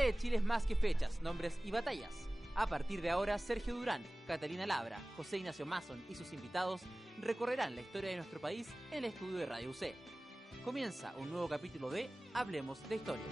de Chile es más que fechas, nombres y batallas. A partir de ahora, Sergio Durán, Catalina Labra, José Ignacio Mason y sus invitados recorrerán la historia de nuestro país en el estudio de Radio UC. Comienza un nuevo capítulo de Hablemos de Historia.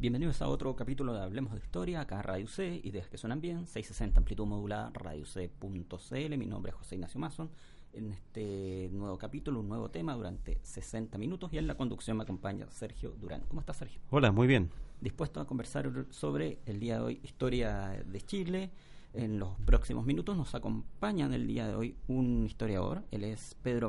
Bienvenidos a otro capítulo de Hablemos de Historia, acá Radio C, ideas que suenan bien, 660 amplitud modulada, radioc.cl, mi nombre es José Ignacio Mason, en este nuevo capítulo, un nuevo tema durante 60 minutos y en la conducción me acompaña Sergio Durán. ¿Cómo estás Sergio? Hola, muy bien. Dispuesto a conversar sobre el día de hoy, historia de Chile. En los próximos minutos nos acompaña en el día de hoy un historiador, él es Pedro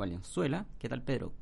Valenzuela. ¿Qué tal Pedro?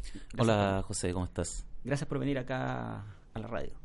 Gracias Hola José, ¿cómo estás? Gracias por venir acá a la radio.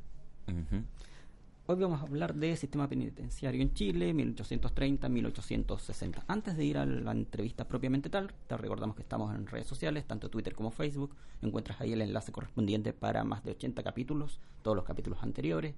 Hoy vamos a hablar de sistema penitenciario en Chile, 1830-1860. Antes de ir a la entrevista propiamente tal, te recordamos que estamos en redes sociales, tanto Twitter como Facebook. Encuentras ahí el enlace correspondiente para más de 80 capítulos, todos los capítulos anteriores.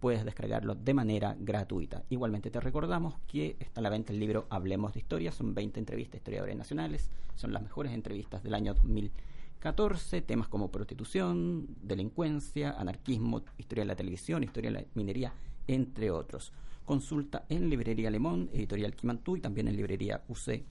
Puedes descargarlo de manera gratuita. Igualmente te recordamos que está a la venta el libro Hablemos de Historia. Son 20 entrevistas a historiadores nacionales. Son las mejores entrevistas del año 2020 14, temas como prostitución, delincuencia, anarquismo, historia de la televisión, historia de la minería, entre otros. Consulta en Librería Lemón, Editorial Quimantú y también en Librería UC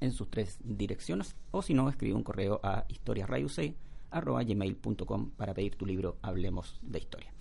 en sus tres direcciones o si no, escribe un correo a historiasrayuc.com para pedir tu libro Hablemos de Historia.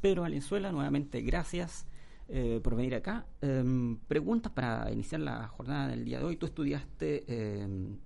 Pedro Valenzuela, nuevamente gracias eh, por venir acá. Em, preguntas para iniciar la jornada del día de hoy. Tú estudiaste em,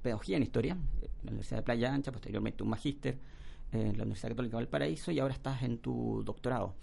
pedagogía en historia la Universidad de Playa Ancha, posteriormente un magíster en la Universidad Católica de Valparaíso y ahora estás en tu doctorado.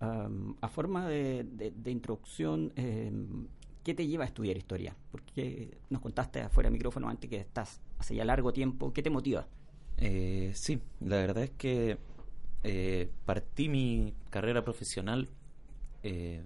a forma de, introducción, em, ¿qué te lleva a estudiar historia? Porque nos contaste afuera del micrófono antes que estás hace ya largo tiempo. ¿Qué te motiva? Eh, sí, la verdad es que eh, partí mi carrera profesional eh,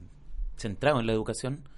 centrado en la educación.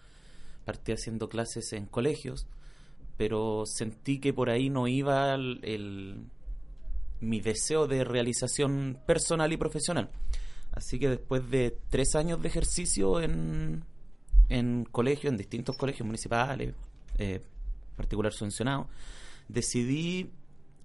Partí haciendo clases en colegios pero sentí que por ahí no iba el, mi deseo de realización personal y profesional. Así que después de tres años de ejercicio en, en colegios, en distintos colegios municipales, eh, particular subvencionado, decidí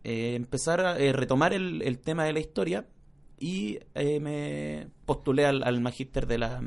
eh, empezar a eh, retomar el, el, tema de la historia y eh, me postulé al, al magíster de la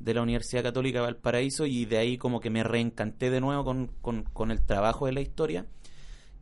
de la Universidad Católica de Valparaíso y de ahí como que me reencanté de nuevo con, el trabajo de la historia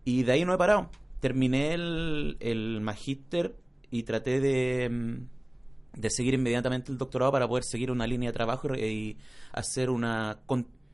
y de ahí no he parado. Terminé el, el magíster y traté de, mm, de seguir inmediatamente el doctorado para poder seguir una línea de trabajo y, hacer una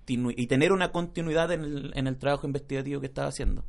y tener una continuidad en el, en el trabajo investigativo que estaba haciendo.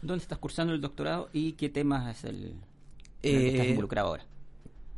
¿Dónde estás cursando el doctorado y qué temas es el, que estás eh, involucrado ahora?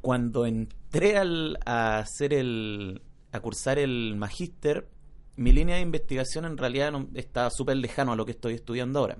Cuando entré al, a hacer el, a cursar el magíster, mi línea de investigación en realidad está súper lejano a lo que estoy estudiando ahora.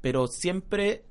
Pero siempre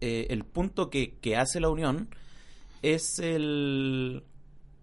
eh, el punto que, hace la Unión es el,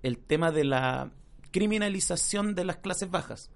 el tema de la criminalización de las clases bajas.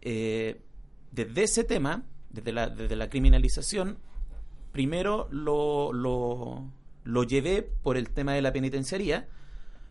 Eh, desde ese tema, desde la, desde la criminalización, primero lo, lo, lo llevé por el tema de la penitenciaría,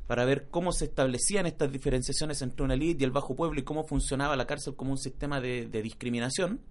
para ver cómo se establecían estas diferenciaciones entre una elite y el bajo pueblo y cómo funcionaba la cárcel como un sistema de, discriminación,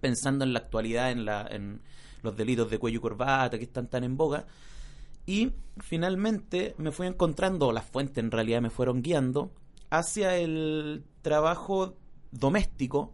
pensando en la actualidad, en, la, en los delitos de cuello y corbata que están tan en boga. Y finalmente me fui encontrando, las fuentes en realidad me fueron guiando, hacia el trabajo doméstico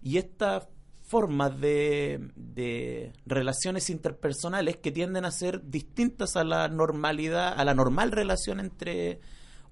y esta formas de, relaciones interpersonales que tienden a ser distintas a la normalidad, a la normal relación entre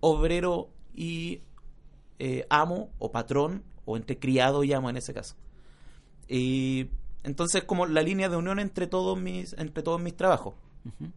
obrero y eh, amo o patrón, o entre criado y amo en ese caso. Y entonces como la línea de unión entre todos mis, entre todos mis trabajos.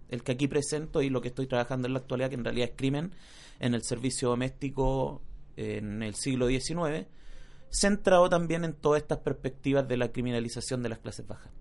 El que aquí presento y lo que estoy trabajando en la actualidad, que en realidad es crimen en el servicio doméstico en el siglo XIX centrado también en todas estas perspectivas de la criminalización de las clases bajas.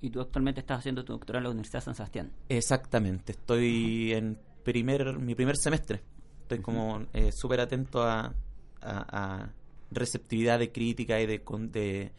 Y tú actualmente estás haciendo tu doctorado en la Universidad de San Sebastián. Exactamente, estoy en primer mi primer semestre. Estoy como eh, súper atento a, a, receptividad de crítica y de, de,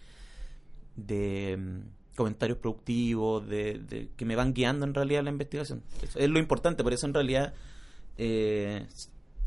de mm, comentarios productivos, de, que me van guiando en realidad la investigación. es lo importante, por eso en realidad eh,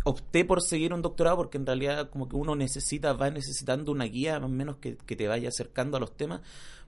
opté por seguir un doctorado porque en realidad como que uno necesita, va necesitando una guía más o menos que, te vaya acercando a los temas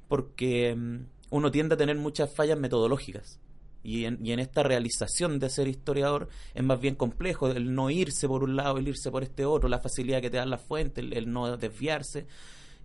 porque mm, uno tiende a tener muchas fallas metodológicas. Y en, y en, esta realización de ser historiador es más bien complejo el no irse por un lado, el irse por este otro, la facilidad que te dan las fuentes, el, no desviarse.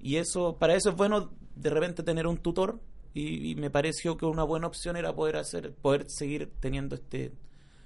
Y eso, para eso es bueno de repente tener un tutor y, me pareció que una buena opción era poder hacer, poder seguir teniendo este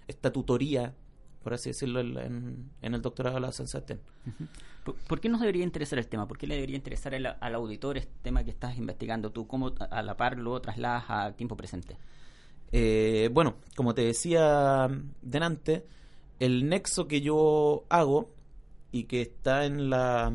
esta tutoría por así decirlo, en, el doctorado de la San ¿Por, qué nos debería interesar el tema? ¿Por qué le debería interesar al auditor este tema que estás investigando tú? ¿Cómo a la par lo trasladas a tiempo presente? Eh, bueno, como te decía delante, el nexo que yo hago y que está en la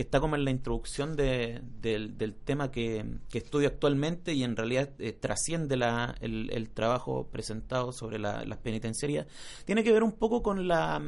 que está como en la introducción de, del, tema que, estudio actualmente y en realidad eh, trasciende la, el, trabajo presentado sobre las penitenciarías, tiene que ver un poco con la,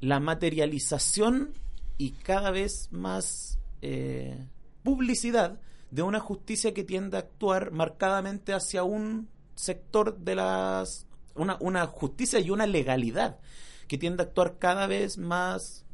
la materialización y cada vez más eh, publicidad de una justicia que tiende a actuar marcadamente hacia un sector de las... una, una justicia y una legalidad que tiende a actuar cada vez más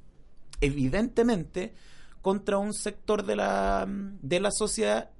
evidentemente contra un sector de la, de la sociedad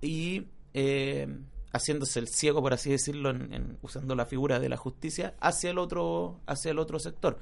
y eh, haciéndose el ciego, por así decirlo, en, usando la figura de la justicia hacia el otro, hacia el otro sector.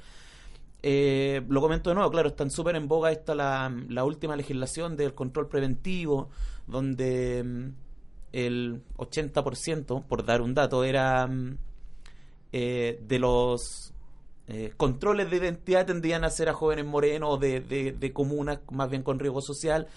Eh, lo comento de nuevo, claro, están súper en boga esta la, la última legislación del control preventivo, donde mm, el 80%, por dar un dato, era mm, eh, de los eh, controles de identidad tendrían a ser a jóvenes morenos de, de, comunas más bien con riesgo social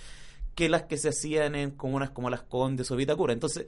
que las que se hacían en comunas como Las Condes o Vitacura. Entonces,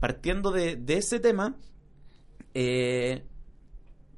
partiendo de, ese tema eh,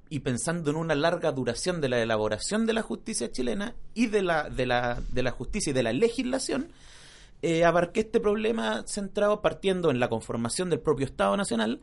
y pensando en una larga duración de la elaboración de la justicia chilena y de la, de la, de la justicia y de la legislación, eh, abarqué este problema centrado partiendo en la conformación del propio Estado Nacional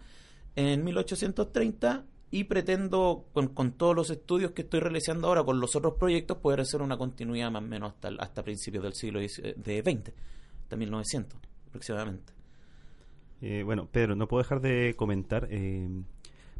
en 1830 y pretendo, con, todos los estudios que estoy realizando ahora, con los otros proyectos, poder hacer una continuidad más o menos hasta, hasta principios del siglo XX, hasta 1900 aproximadamente. Eh, bueno, Pedro, no puedo dejar de comentar. Eh,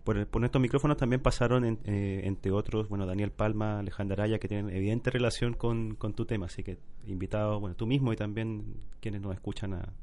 por, por estos micrófonos también pasaron, eh, entre otros, bueno, Daniel Palma, Alejandra Araya, que tienen evidente relación con, con tu tema. Así que invitado, bueno, tú mismo y también quienes nos escuchan a,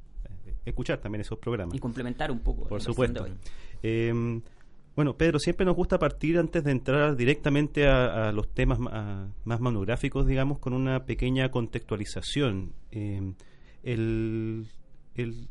escuchar también esos programas. Y complementar un poco. Por supuesto. Bueno, Pedro, siempre nos gusta partir antes de entrar directamente a, los temas más monográficos, digamos, con una pequeña contextualización. Eh, el,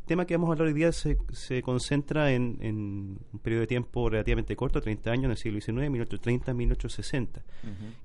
tema que vamos a hablar hoy día se, se concentra en, un periodo de tiempo relativamente corto, 30 años, en el siglo XIX, 1830-1860.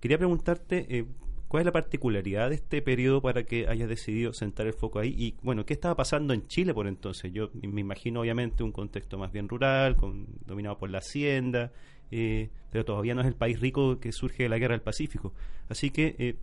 Quería preguntarte, eh, ¿Cuál es la particularidad de este periodo para que hayas decidido sentar el foco ahí? Y bueno, ¿qué estaba pasando en Chile por entonces? Yo me imagino obviamente un contexto más bien rural, dominado por la hacienda, eh, pero todavía no es el país rico que surge de la guerra del Pacífico. Así que, eh,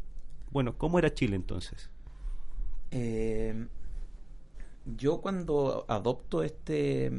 bueno, ¿cómo era Chile entonces? Eh, yo cuando adopto este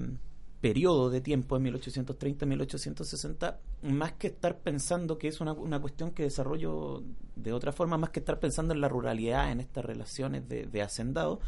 periodo de tiempo, en 1830-1860, más que estar pensando que es una, una, cuestión que desarrollo de otra forma, más que estar pensando en la ruralidad, en estas relaciones de, de hacendado,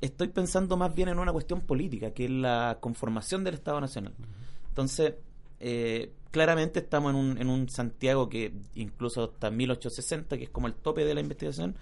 estoy pensando más bien en una cuestión política, que es la conformación del Estado Nacional. Entonces, eh, claramente estamos en un, en un Santiago que incluso hasta 1860, que es como el tope de la investigación,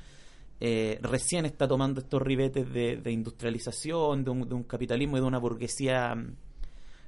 eh, recién está tomando estos ribetes de, industrialización, de un, capitalismo y de una burguesía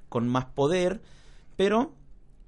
con más poder, pero,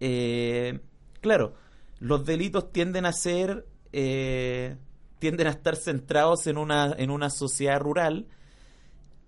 eh, claro, los delitos tienden a ser, eh, tienden a estar centrados en una, en una sociedad rural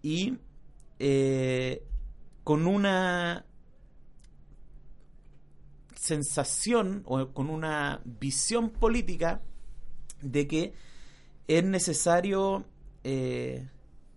y con una sensación o con una visión política de que es necesario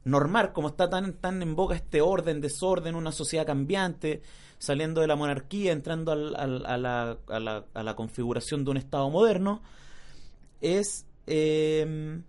normar, como está tan, tan en boca este orden, desorden, una sociedad cambiante, saliendo de la monarquía, entrando al, a, la, a, la, a, la, configuración de un Estado moderno, es eh,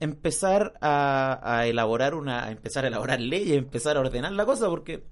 empezar a, elaborar una, empezar a elaborar leyes, empezar a ordenar la cosa, porque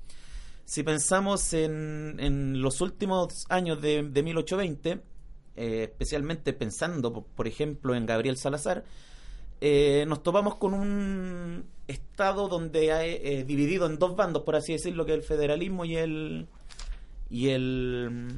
si pensamos en, en los últimos años de, de 1820, eh, especialmente pensando, por ejemplo, en Gabriel Salazar, eh, nos topamos con un estado donde hay, eh, dividido en dos bandos, por así decirlo, que es el federalismo y el y el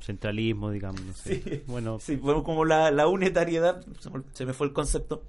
centralismo, digamos. No sé. sí, bueno, sí, bueno, como la, la unitariedad, se me fue el concepto,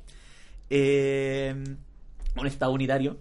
eh, un estado unitario,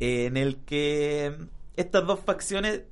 en el que estas dos facciones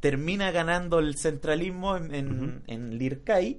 termina ganando el centralismo en, en, en Lircay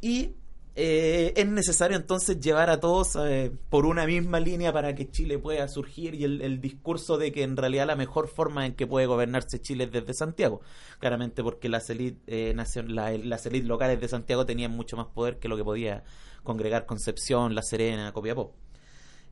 y eh, es necesario entonces llevar a todos eh, por una misma línea para que Chile pueda surgir y el, el discurso de que en realidad la mejor forma en que puede gobernarse Chile es desde Santiago, claramente porque las élites eh, la- las élites locales de Santiago tenían mucho más poder que lo que podía congregar Concepción, La Serena, Copiapó.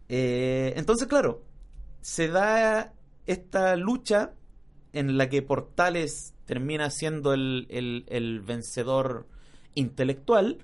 Entonces, claro, se da esta lucha en la que Portales termina siendo el, el- vencedor intelectual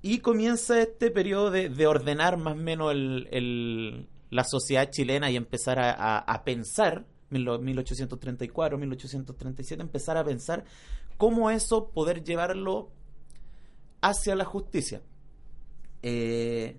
y comienza este periodo de, de ordenar más o menos el- la sociedad chilena y empezar a, a- a pensar, mil- 1834, 1837, empezar a pensar cómo eso poder llevarlo hacia la justicia. Eh,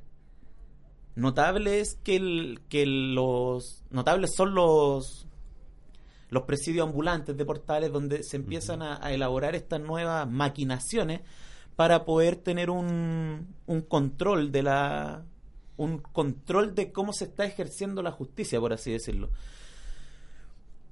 notable es que, el- que los notables son los los presidios ambulantes de portales donde se empiezan a, a elaborar estas nuevas maquinaciones para poder tener un, un control de la un control de cómo se está ejerciendo la justicia por así decirlo.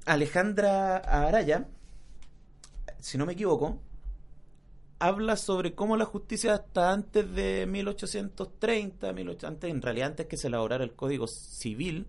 Alejandra Araya si no me equivoco habla sobre cómo la justicia hasta antes de 1830, 1800, antes, en realidad antes que se elaborara el Código Civil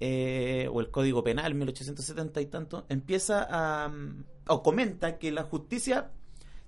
eh, o el Código Penal, 1870 y tanto, empieza a... mm, o comenta que la justicia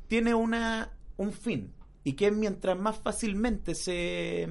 tiene una un fin y que mientras más fácilmente se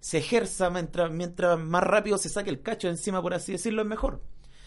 se ejerza mientras, mientras más rápido se saque el cacho encima, por así decirlo, es mejor.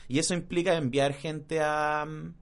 Y eso implica enviar gente a, mm,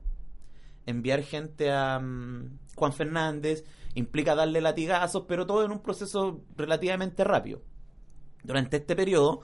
enviar gente a mm, Juan Fernández, implica darle latigazos, pero todo en un proceso relativamente rápido. Durante este periodo,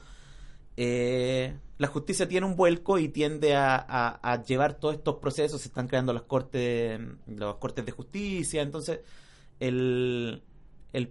eh, la justicia tiene un vuelco y tiende a, llevar todos estos procesos, se están creando las cortes, las cortes de justicia, entonces el,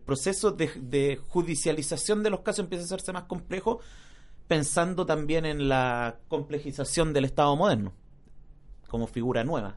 proceso de, de judicialización de los casos empieza a hacerse más complejo, pensando también en la complejización del Estado moderno, como figura nueva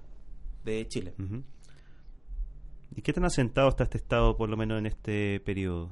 de Chile. ¿Y qué tan asentado está este Estado, por lo menos en este periodo?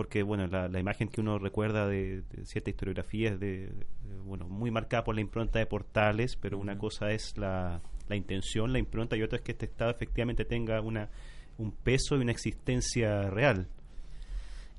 Porque, bueno, la, la imagen que uno recuerda de, de cierta historiografía es de, de, bueno, muy marcada por la impronta de portales, pero una cosa es la, la intención, la impronta, y otra es que este Estado efectivamente tenga una un peso y una existencia real.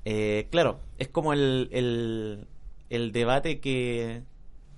Eh, claro, es como el, el, el debate que,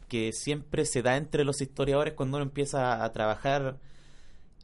que siempre se da entre los historiadores cuando uno empieza a trabajar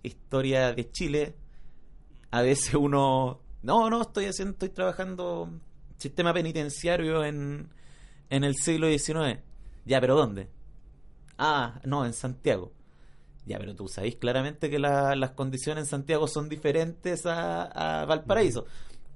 historia de Chile. A veces uno, no, no, estoy haciendo, estoy trabajando sistema penitenciario en, en el siglo XIX. Ya, pero ¿dónde? Ah, no, en Santiago. Ya, pero tú sabéis claramente que la- las condiciones en Santiago son diferentes a, a Valparaíso.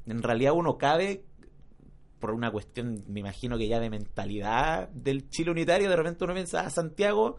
En realidad uno cabe por una cuestión, me imagino que ya de mentalidad del Chile unitario, de repente uno piensa a Santiago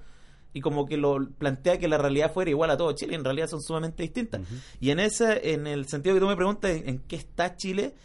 y como que lo plantea que la realidad fuera igual a todo Chile, en realidad son sumamente distintas. Y en ese, en el sentido que tú me preguntas en, en qué está Chile,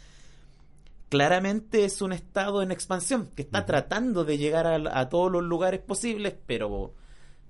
claramente es un estado en expansión, que está tratando de llegar a, a todos los lugares posibles, pero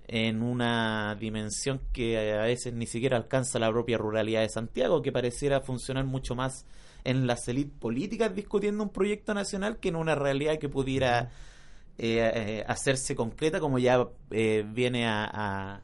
en una dimensión que a veces ni siquiera alcanza la propia ruralidad de Santiago, que pareciera funcionar mucho más en las élites políticas discutiendo un proyecto nacional que en una realidad que pudiera eh, eh, hacerse concreta como ya eh, viene a, a,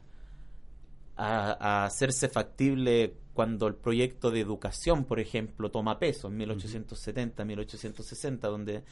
a- a hacerse factible cuando el proyecto de educación, por ejemplo, toma peso en 1870, 1860, donde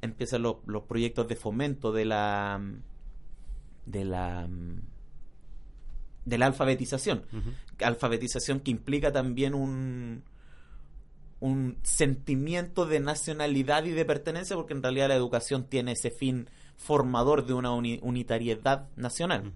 empiezan los, los proyectos de fomento de la de la de la alfabetización. Alfabetización que implica también un un sentimiento de nacionalidad y de pertenencia porque en realidad la educación tiene ese fin formador de una uni- unitariedad nacional.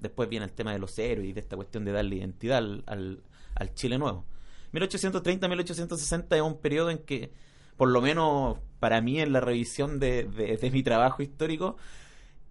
Después viene el tema de los héroes y de esta cuestión de darle identidad al, al, al Chile nuevo 1830-1860 es un periodo en que por lo menos para mí en la revisión de, de- de mi trabajo histórico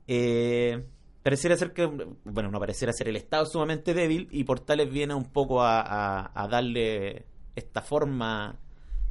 eh, pareciera ser que, bueno, no pareciera ser el Estado sumamente débil y Portales viene un poco a, a- a darle esta forma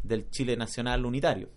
del Chile nacional unitario.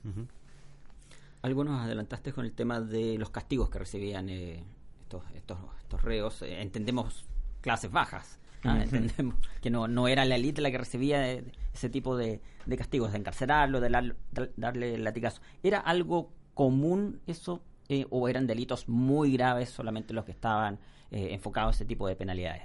Algunos adelantaste con el tema de los castigos que recibían eh, estos, estos, estos reos. Entendemos clases bajas. ¿Ah? Entendemos que no, no era la élite la que recibía ese tipo de, de castigos, de encarcelarlo, de dar- de darle latigazo. ¿Era algo común eso eh, o eran delitos muy graves solamente los que estaban eh, enfocados a ese tipo de penalidades?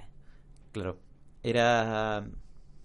Claro. Era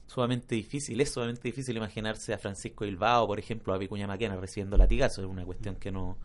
sumamente difícil, es sumamente difícil imaginarse a Francisco Bilbao, por ejemplo, a Vicuña Maquena recibiendo latigazos. Es una cuestión que no,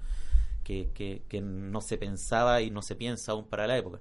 que, que- que no se pensaba y no se piensa aún para la época.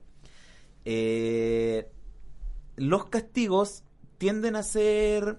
Eh, los castigos tienden a ser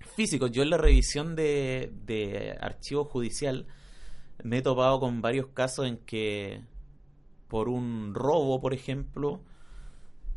físicos. Yo en la revisión de, de archivo judicial me he topado con varios casos en que por un robo, por ejemplo,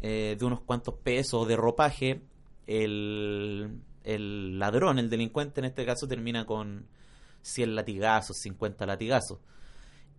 eh, de unos cuantos pesos de ropaje, el, el ladrón, el delincuente en este caso, termina con 100 latigazos, 50 latigazos.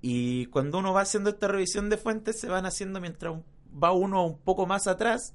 Y cuando uno va haciendo esta revisión de fuentes, se van haciendo mientras va uno un poco más atrás,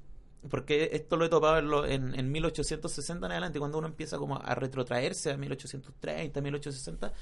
porque esto lo he topado en, lo- en, en 1860 en adelante, cuando uno empieza como a retrotraerse a 1830, 1860,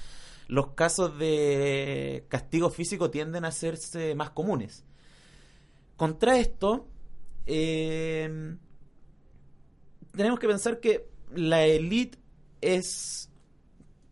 los casos de castigo físico tienden a hacerse más comunes. Contra esto, eh, tenemos que pensar que la élite es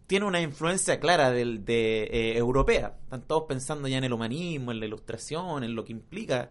tiene una influencia clara del, de eh, europea. Están todos pensando ya en el humanismo, en la ilustración, en lo que implica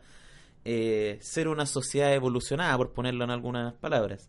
eh, ser una sociedad evolucionada, por ponerlo en algunas palabras.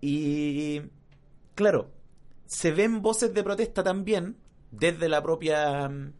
Y claro, se ven voces de protesta también desde la propia mm,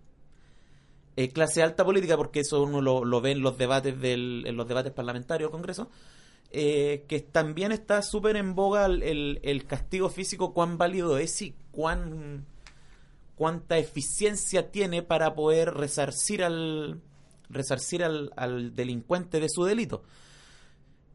eh, clase alta política, porque eso uno lo, ve en los debates del, en los debates parlamentarios del Congreso, eh, que también está súper en boga el, el- el castigo físico, cuán válido es y cuán cuánta eficiencia tiene para poder resarcir al resarcir al, al delincuente de su delito.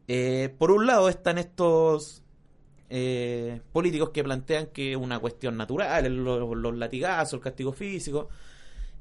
Eh, por un lado están estos eh, políticos que plantean que es una cuestión natural, los, latigazos, el castigo físico.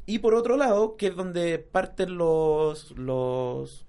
Y por otro lado, que es donde parten los los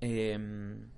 em,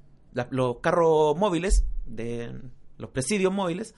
los carros móviles, de los presidios móviles,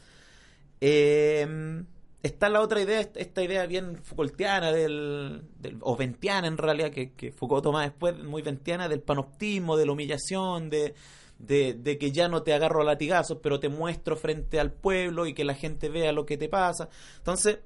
em, está la otra idea, est- esta idea bien Foucaultiana del, o ventiana en realidad, que, Foucault toma después, muy ventiana, del panoptismo, de la humillación, de, de, de que ya no te agarro a latigazos, pero te muestro frente al pueblo y que la gente vea lo que te pasa. Entonces,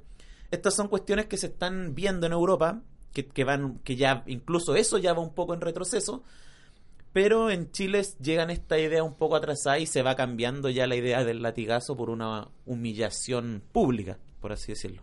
estas son cuestiones que se están viendo en Europa, que, que van, que ya, incluso eso ya va un poco en retroceso, pero en Chile llegan esta idea un poco atrasada y se va cambiando ya la idea del latigazo por una humillación pública, por así decirlo.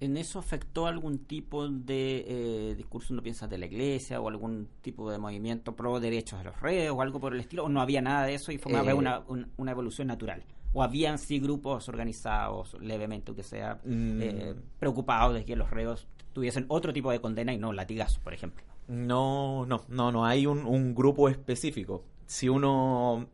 ¿En eso afectó algún tipo de eh, discurso, no piensas, de la iglesia o algún tipo de movimiento pro derechos de los reos o algo por el estilo? ¿O no había nada de eso y fue Eh, una, un- una evolución natural? ¿O habían sí grupos organizados levemente, que sea, Mm. eh, preocupados de que los reos tuviesen otro tipo de condena y no latigazos, por ejemplo? No, no, no, no hay un, un grupo específico. Si uno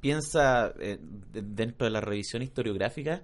piensa eh, de- dentro de la revisión historiográfica,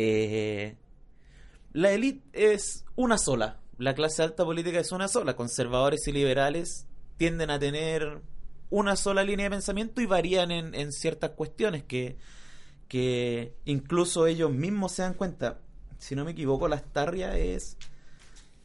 eh, la élite es una sola. La clase alta política es una sola. Conservadores y liberales tienden a tener una sola línea de pensamiento y varían en, ciertas cuestiones que, que incluso ellos mismos se dan cuenta. Si no me equivoco, la Starria es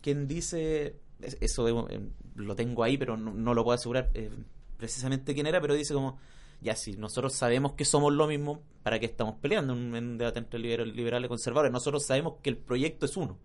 quien dice, es- eso eh, lo tengo ahí, pero no, no lo puedo asegurar eh, precisamente quién era, pero dice como, ya si nosotros sabemos que somos lo mismo, ¿para qué estamos peleando en, un debate entre liberal- liberales y conservadores? Nosotros sabemos que el proyecto es uno.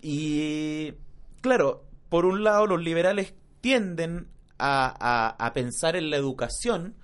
Y claro, por un lado los liberales tienden a, a- pensar en la educación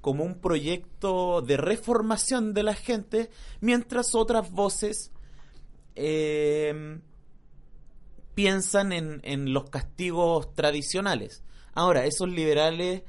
como un proyecto de reformación de la gente, mientras otras voces eh, piensan en, en los castigos tradicionales. Ahora, esos liberales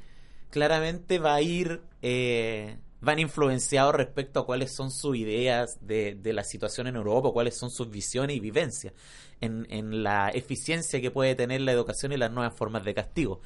claramente va a ir, eh, van influenciados respecto a cuáles son sus ideas de, de la situación en Europa, cuáles son sus visiones y vivencias en, en la eficiencia que puede tener la educación y las nuevas formas de castigo.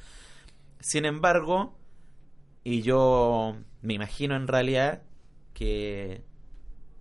Sin embargo, y yo me imagino en realidad que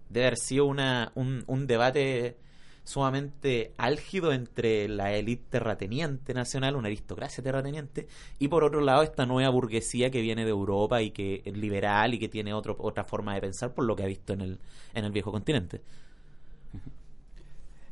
debe haber sido una, un, un debate sumamente álgido entre la élite terrateniente nacional, una aristocracia terrateniente, y por otro lado esta nueva burguesía que viene de Europa y que es liberal y que tiene otro, otra forma de pensar por lo que ha visto en el, en el viejo continente.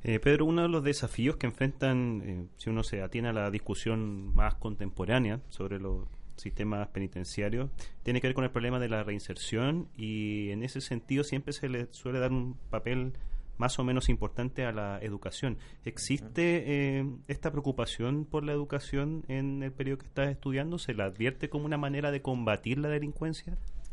Eh, Pedro, uno de los desafíos que enfrentan, eh, si uno se atiene a la discusión más contemporánea sobre los sistemas penitenciarios, tiene que ver con el problema de la reinserción y en ese sentido siempre se le suele dar un papel más o menos importante a la educación. ¿Existe eh, esta preocupación por la educación en el periodo que estás estudiando? ¿Se la advierte como una manera de combatir la delincuencia?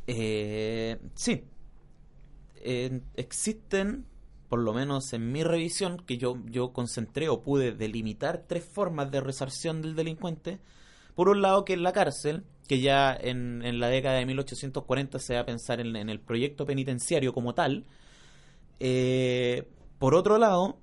Eh, sí. Existen, por lo menos en mi revisión, que yo, yo concentré o pude delimitar tres formas de resarción del delincuente. Por un lado, que en la cárcel, que ya en, en la década de 1840 se va a pensar en, en el proyecto penitenciario como tal. Eh, por otro lado,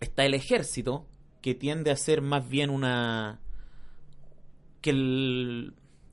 está el ejército, que tiende a ser más bien una... que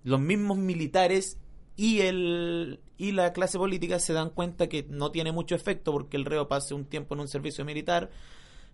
los mismos militares y el y la clase política se dan cuenta que no tiene mucho efecto porque el reo pase un tiempo en un servicio militar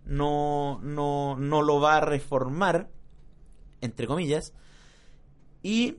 no no no lo va a reformar entre comillas. Y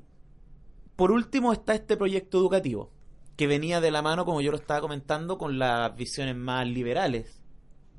por último está este proyecto educativo que venía de la mano como yo lo estaba comentando con las visiones más liberales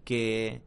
que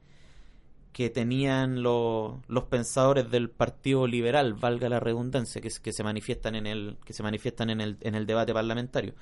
que tenían lo- los pensadores del Partido Liberal, valga la redundancia, que, que se manifiestan en el que se manifiestan en el, en el debate parlamentario.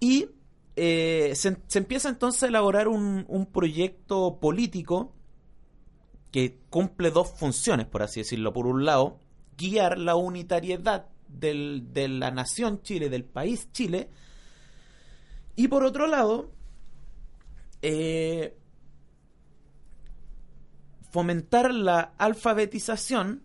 Y eh, se, se empieza entonces a elaborar un, un proyecto político que cumple dos funciones, por así decirlo. Por un lado, guiar la unitariedad del- de la nación Chile, del país Chile, y por otro lado, eh, fomentar la alfabetización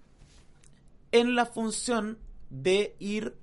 en la función de ir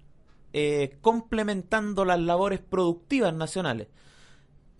eh, complementando las labores productivas nacionales.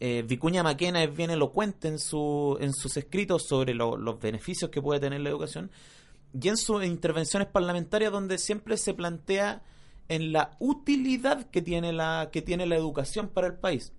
Eh, Vicuña Maquena es bien elocuente en, su, en sus escritos sobre lo- los beneficios que puede tener la educación y en sus intervenciones parlamentarias donde siempre se plantea en la utilidad que tiene la, que tiene la educación para el país.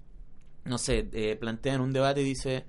No sé, eh, plantea en un debate y dice,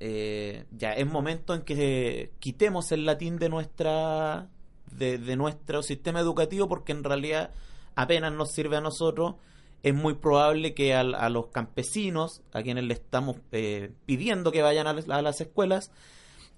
eh, ya es momento en que quitemos el latín de nuestra de, nuestro sistema educativo porque en realidad apenas nos sirve a nosotros es muy probable que a, los campesinos a quienes le estamos eh, pidiendo que vayan a las, a las escuelas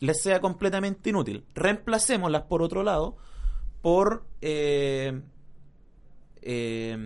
les sea completamente inútil reemplacémoslas por otro lado por eh, eh,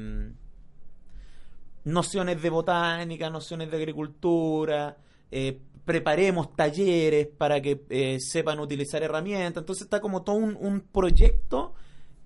nociones de botánica, nociones de agricultura, eh, preparemos talleres para que eh, sepan utilizar herramientas. Entonces está como todo un, un proyecto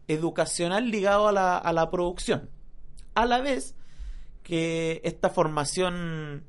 educacional ligado a la, a la producción. A la vez que esta formación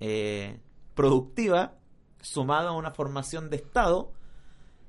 eh, productiva, sumada a una formación de Estado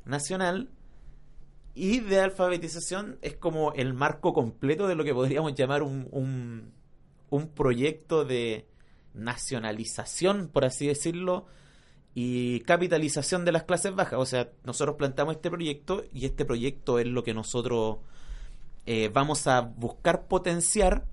nacional, y de alfabetización es como el marco completo de lo que podríamos llamar un, un, proyecto de nacionalización, por así decirlo, y capitalización de las clases bajas. O sea, nosotros planteamos este proyecto y este proyecto es lo que nosotros eh, vamos a buscar potenciar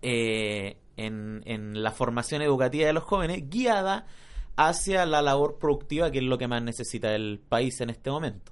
eh, en la formación educativa de los jóvenes, guiada hacia la labor productiva, que es lo que más necesita el país en este momento.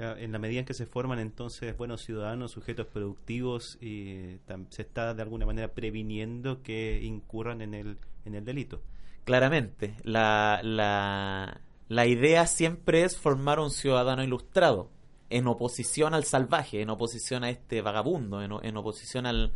Sea, en la medida en que se forman entonces buenos ciudadanos, sujetos productivos, y se está de alguna manera previniendo que incurran en el, en el delito. Claramente, la, la, la idea siempre es formar un ciudadano ilustrado, en oposición al salvaje, en oposición a este vagabundo, en, o- en oposición al,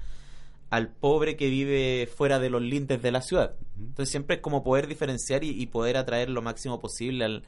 al pobre que vive fuera de los lindes de la ciudad. Entonces siempre es como poder diferenciar y, y poder atraer lo máximo posible al,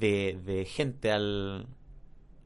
de, de gente al,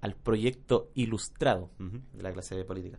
al proyecto ilustrado de la clase de política.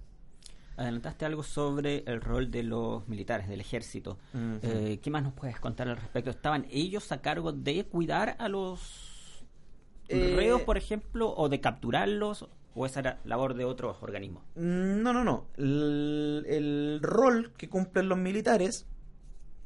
Adelantaste algo sobre el rol de los militares, del ejército. Eh, ¿Qué más nos puedes contar al respecto? ¿Estaban ellos a cargo de cuidar a los Eh, reos, por ejemplo, o de capturarlos? ¿O esa era labor de otros organismos? No, no, no. El, el rol que cumplen los militares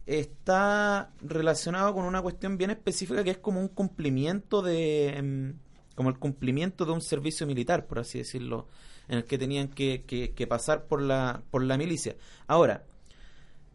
está relacionado con una cuestión bien específica que es como un cumplimiento de... como el cumplimiento de un servicio militar, por así decirlo, en el que tenían que, que- que pasar por la, por la milicia. Ahora,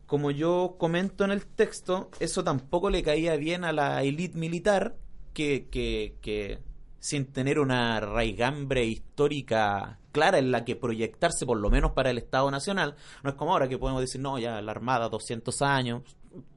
como yo comento en el texto, eso tampoco le caía bien a la élite militar que, que, que sin tener una raigambre histórica clara en la que proyectarse, por lo menos para el Estado Nacional, no es como ahora que podemos decir, no, ya la Armada 200 años,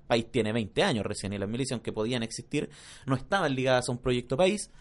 país tiene 20 años recién y las milicias, aunque podían existir, no estaban ligadas a un proyecto país.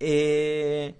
Eh,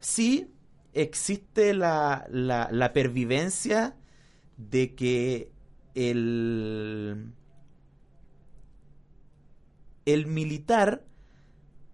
sí existe la, la, pervivencia de que el, el militar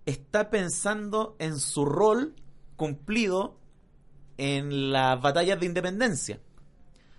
está pensando en su rol cumplido en las batallas de independencia.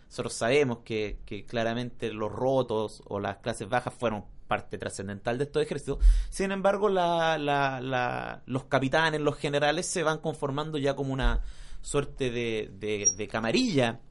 Nosotros sabemos que claramente los rotos o las clases bajas fueron parte trascendental de estos ejércitos. Sin embargo, los capitanes, los generales se van conformando ya como una suerte de camarilla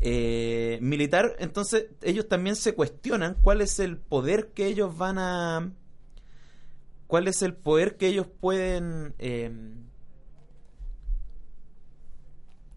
eh, militar. Entonces, ellos también se cuestionan cuál es el poder que ellos van a. cuál es el poder que ellos pueden eh,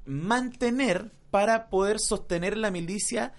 mantener para poder sostener la milicia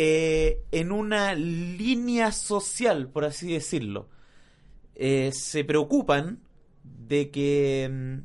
eh, en una línea social, por así decirlo. Eh, se preocupan de que mm,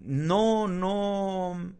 no, no,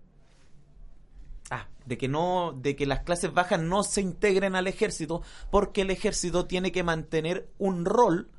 ah, de que no, de que las clases bajas no se integren al ejército, porque el ejército tiene que mantener un rol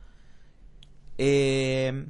eh,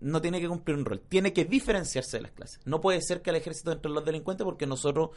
no tiene que cumplir un rol, tiene que diferenciarse de las clases. No puede ser que el ejército entre los delincuentes porque nosotros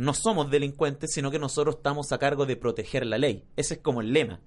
no somos delincuentes, sino que nosotros estamos a cargo de proteger la ley. Ese es como el lema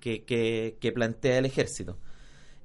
que, que, plantea el ejército.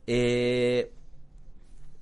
Eh,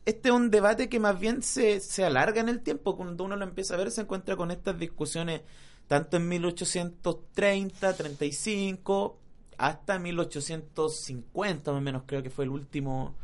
este es un debate que más bien se, se alarga en el tiempo. Cuando uno lo empieza a ver, se encuentra con estas discusiones tanto en 1830, 35, hasta 1850, más o menos, creo que fue el último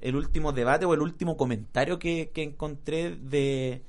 el último debate o el último comentario que, que encontré de,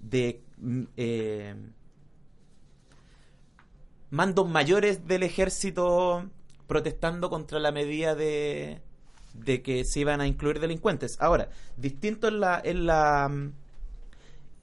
de mm, eh, mandos mayores del ejército protestando contra la medida de, de que se iban a incluir delincuentes. Ahora, distinto en la, en la,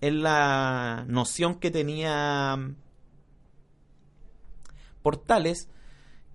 la noción que tenía Portales,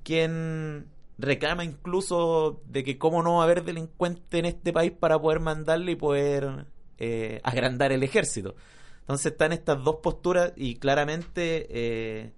quien reclama incluso de que cómo no va a haber delincuente en este país para poder mandarle y poder eh, agrandar el ejército. Entonces están estas dos posturas y claramente eh,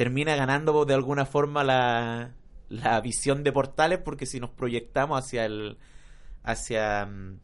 termina ganando de alguna forma la, la visión de Portales porque si nos proyectamos hacia el hacia mm,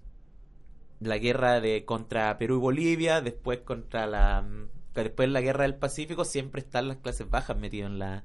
la guerra de contra Perú y Bolivia, después contra la mm, después la guerra del Pacífico siempre están las clases bajas metidas en la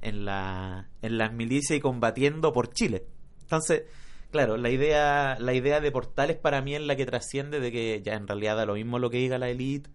en la en las milicias y combatiendo por Chile. Entonces, claro, la idea la idea de Portales para mí es la que trasciende de que ya en realidad da lo mismo lo que diga la élite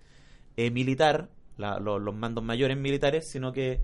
eh, militar, la, lo, los mandos mayores militares, sino que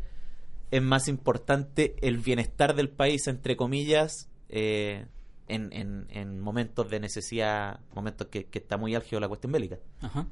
es más importante el bienestar del país, entre comillas, eh, en, en, en, momentos de necesidad, momentos que, está muy álgido la cuestión bélica. Ajá.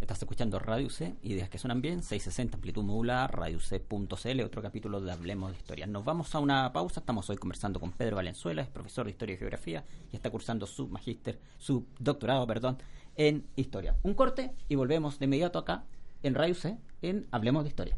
Estás escuchando Radio C, ideas que suenan bien, 660 amplitud modular, radioc.cl, otro capítulo de Hablemos de Historia. Nos vamos a una pausa, estamos hoy conversando con Pedro Valenzuela, es profesor de Historia y Geografía y está cursando su magíster, su doctorado, perdón, en Historia. Un corte y volvemos de inmediato acá en Radio C, en Hablemos de Historia.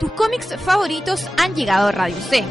Tus cómics favoritos han llegado a Radio C.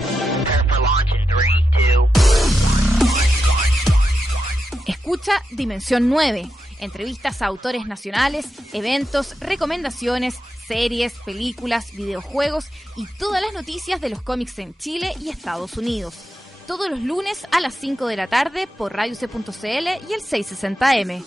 Escucha Dimensión 9. Entrevistas a autores nacionales, eventos, recomendaciones, series, películas, videojuegos y todas las noticias de los cómics en Chile y Estados Unidos. Todos los lunes a las 5 de la tarde por radioc.cl y el 660M.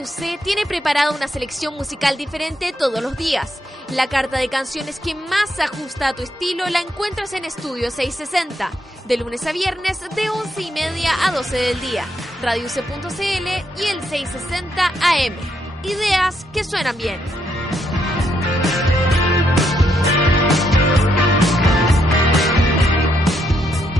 Radio C tiene preparada una selección musical diferente todos los días. La carta de canciones que más se ajusta a tu estilo la encuentras en Estudio 660, de lunes a viernes de 11 y media a 12 del día. Radio C.cl y el 660 AM. Ideas que suenan bien.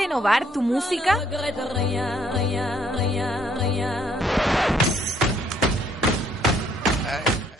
Renovar tu música?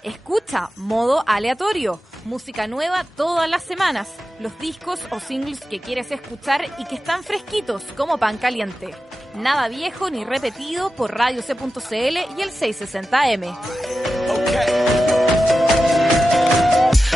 Escucha modo aleatorio, Música nueva todas las semanas. Los discos o singles que quieres escuchar y que están fresquitos como pan caliente. Nada viejo ni repetido por Radio C.cl y el 660M.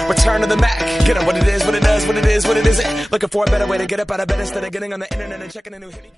Return to the Mac. Get up what it is, what it does, what it is, what it isn't. Looking for a better way to get up out of bed instead of getting on the internet and checking a new hit.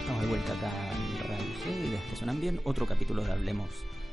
Estamos de vuelta acá en Radio C, que suenan bien. Otro capítulo de Hablemos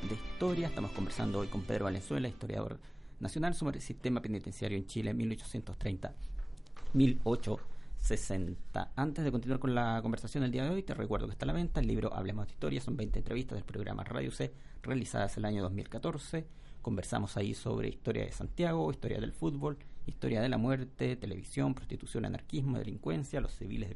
de Historia. Estamos conversando hoy con Pedro Valenzuela, historiador nacional, sobre el sistema penitenciario en Chile 1830-1860. 60. Antes de continuar con la conversación del día de hoy, te recuerdo que está a la venta el libro Hablemos de Historia. Son 20 entrevistas del programa Radio C realizadas el año 2014. Conversamos ahí sobre historia de Santiago, historia del fútbol, historia de la muerte, televisión, prostitución, anarquismo, delincuencia, los civiles de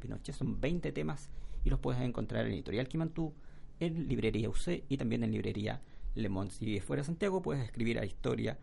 Pinochet. Son 20 temas y los puedes encontrar en Editorial Quimantú, en Librería UC y también en Librería Le Monde. Si vives fuera de Santiago, puedes escribir a historia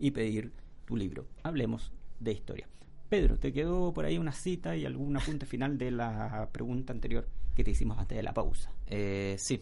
y pedir tu libro. Hablemos de historia. Pedro, ¿te quedó por ahí una cita y algún apunte final de la pregunta anterior que te hicimos antes de la pausa? Eh, sí.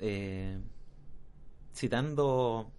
Eh, citando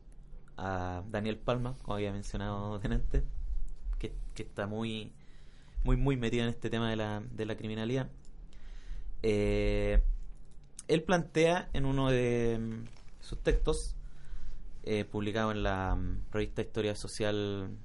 a Daniel Palma, como había mencionado delante, que, está muy, muy, muy metido en este tema de la, criminalidad. Eh, él plantea en uno de sus textos, eh, publicado en la mm, revista Historia Social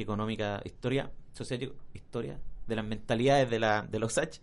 y económica historia, social historia de las mentalidades de, la, de los H.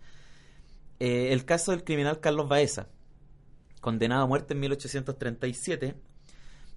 Eh, el caso del criminal Carlos Baeza, condenado a muerte en 1837,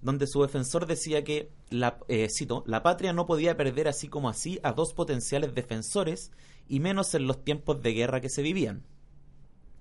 donde su defensor decía que, la, eh, cito, la patria no podía perder así como así a dos potenciales defensores y menos en los tiempos de guerra que se vivían.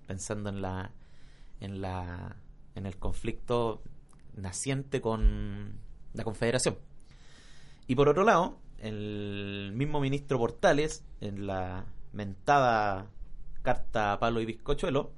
Pensando en la, en la, en el conflicto naciente con la Confederación. Y por otro lado, el mismo ministro Portales, en la mentada carta a Palo y Bizcochuelo,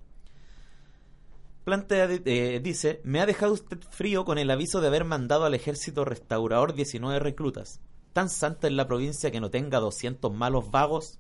plantea, eh, dice, me ha dejado usted frío con el aviso de haber mandado al ejército restaurador 19 reclutas. Tan santa es la provincia que no tenga 200 malos vagos,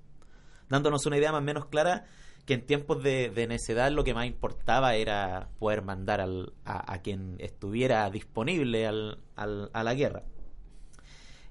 dándonos una idea más o menos clara que en tiempos de, necedad lo que más importaba era poder mandar al, a, quien estuviera disponible al, a la guerra.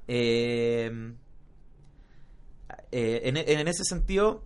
Eh, eh, en, ese sentido,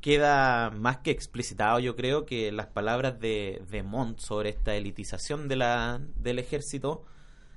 queda más que explicitado, yo creo, que las palabras de, de Montt sobre esta elitización de la, del ejército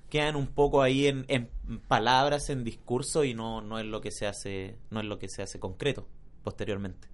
quedan un poco ahí en, palabras, en discurso y no, no es lo que se hace, no es lo que se hace concreto posteriormente.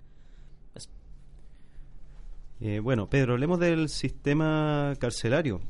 Eh, bueno, Pedro, hablemos del sistema carcelario.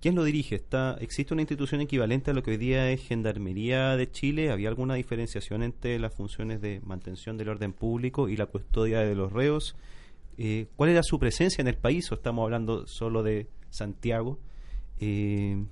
¿Quién lo dirige? ¿Está, ¿Existe una institución equivalente a lo que hoy día es Gendarmería de Chile? ¿Había alguna diferenciación entre las funciones de mantención del orden público y la custodia de los reos? Eh, ¿Cuál era su presencia en el país? ¿O estamos hablando solo de Santiago? Eh,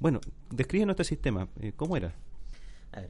bueno, describe este sistema. Eh, ¿Cómo era? A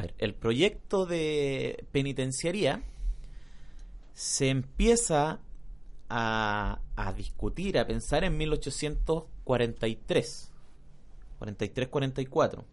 ver, el, proyecto de penitenciaría se empieza a, a discutir, a pensar en 1843, 43-44.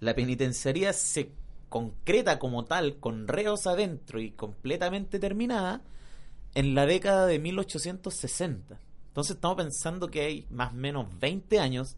La penitenciaría se concreta como tal, con reos adentro y completamente terminada, en la década de 1860. Entonces estamos pensando que hay más o menos 20 años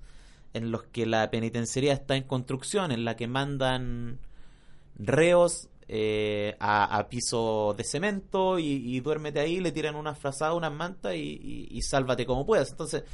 en los que la penitenciaría está en construcción, en la que mandan reos eh, a, piso de cemento y, duérmete ahí, le tiran unas frazadas, unas mantas y, sálvate como puedas. Entonces,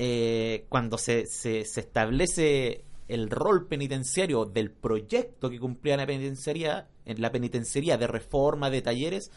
eh, cuando se, establece el rol penitenciario del proyecto que cumplía la penitenciaría, en la penitenciaría de reforma de talleres,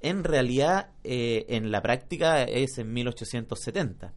en realidad eh, en la práctica es en 1870.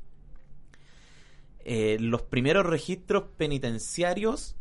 los primeros registros penitenciarios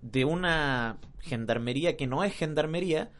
de una gendarmería que no es gendarmería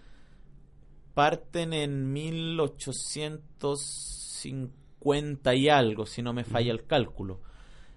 parten en 1850 y algo, si no me falla el cálculo.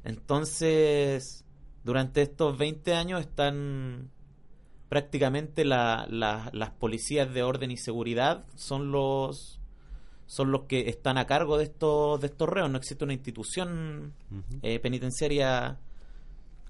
Entonces, durante estos 20 años están prácticamente la, las policías de orden y seguridad son los son los que están a cargo de estos de estos reos. No existe una institución eh, penitenciaria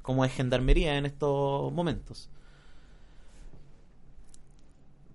como es gendarmería en estos momentos.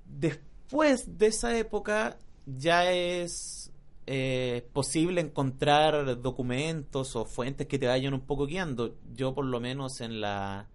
Después de esa época ya es eh, posible encontrar documentos o fuentes que te vayan un poco guiando. Yo por lo menos en la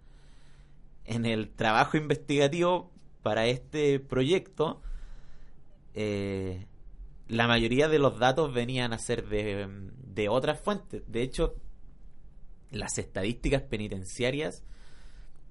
en el trabajo investigativo para este proyecto eh, la mayoría de los datos venían a ser de, de otras fuentes. De hecho, las estadísticas penitenciarias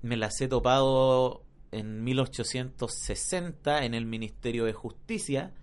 me las he topado en 1860 en el Ministerio de Justicia,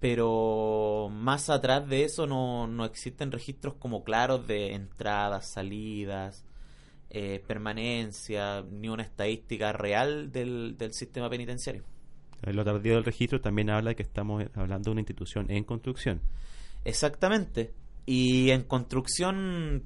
pero más atrás de eso no, no existen registros como claros de entradas, salidas, eh, permanencia, ni una estadística real del, del sistema penitenciario. El otro día del registro también habla de que estamos hablando de una institución en construcción. Exactamente. Y en construcción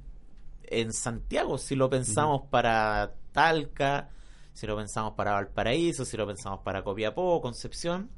en Santiago, si lo pensamos para Talca, si lo pensamos para Valparaíso, si lo pensamos para Copiapó, Concepción,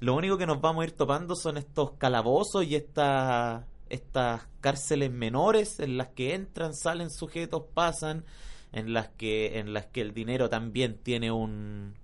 lo único que nos vamos a ir topando son estos calabozos y estas estas cárceles menores en las que entran, salen sujetos, pasan, en las que en las que el dinero también tiene un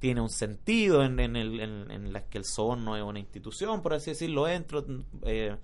tiene un sentido, en, en, el, en, las que el no es una institución, por así decirlo, entro, eh,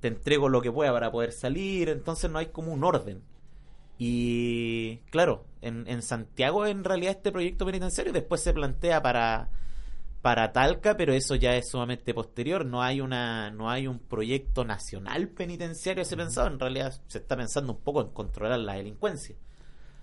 te entrego lo que pueda para poder salir, entonces no hay como un orden. Y claro, en, en Santiago en realidad este proyecto penitenciario después se plantea para, para Talca, pero eso ya es sumamente posterior, no hay una no hay un proyecto nacional penitenciario se pensado, en realidad se está pensando un poco en controlar la delincuencia.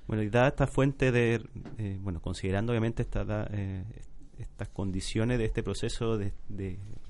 Bueno, y dada esta fuente de, eh, bueno, considerando obviamente esta, eh, estas condiciones de este proceso de,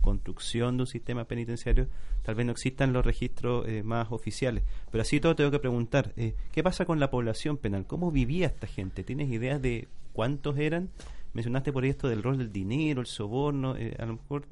construcción de un sistema penitenciario, tal vez no existan los registros eh, más oficiales. Pero así todo tengo que preguntar, eh, ¿qué pasa con la población penal? ¿Cómo vivía esta gente? ¿Tienes ideas de cuántos eran? Mencionaste por esto del rol del dinero, el soborno, eh, a lo mejor,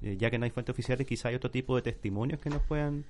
ya que no hay fuentes oficiales, quizá hay otro tipo de testimonios que nos puedan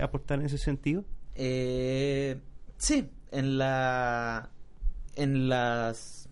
aportar en ese sentido. sí, en la en las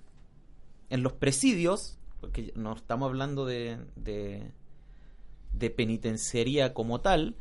en los presidios, porque no estamos hablando de, de, penitenciaría como tal,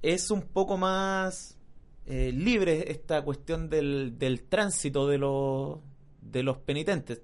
es un poco más eh, libre esta cuestión del, del tránsito de los, de los penitentes.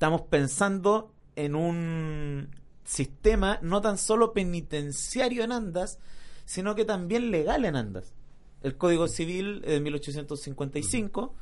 Estamos pensando en un sistema no tan solo penitenciario en Andas, sino que también legal en Andas. El Código Civil de 1855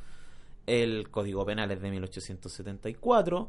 el Código Penal es de 1874.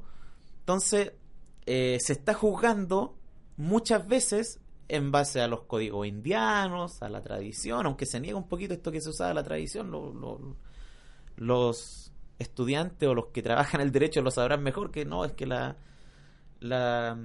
Entonces, eh, se está juzgando muchas veces en base a los códigos indianos, a la tradición, aunque se niega un poquito esto que se usaba la tradición, los estudiantes o los que trabajan el derecho lo sabrán mejor que no, es que la, la,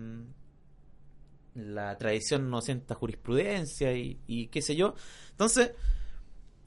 la tradición no sienta jurisprudencia y, y qué sé yo. Entonces,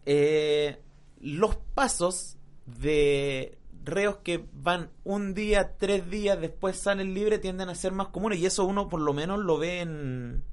eh, los pasos de reos que van un día, tres días, después salen libres, tienden a ser más comunes. Y eso uno por lo menos lo ve en,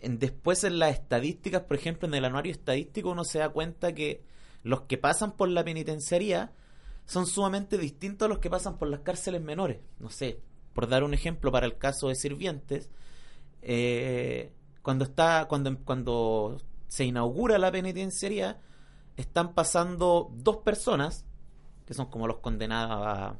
en después en las estadísticas, por ejemplo, en el anuario estadístico uno se da cuenta que los que pasan por la penitenciaría son sumamente distintos a los que pasan por las cárceles menores. No sé, por dar un ejemplo para el caso de sirvientes, eh, cuando está, cuando, cuando se inaugura la penitenciaría, están pasando dos personas, que son como los condenados a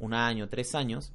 un año, tres años,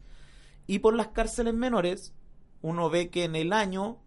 y por las cárceles menores uno ve que en el año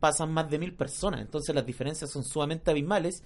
pasan más de mil personas, entonces las diferencias son sumamente abismales,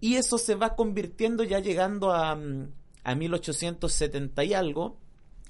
y eso se va convirtiendo ya llegando a, mm, a 1870 y algo,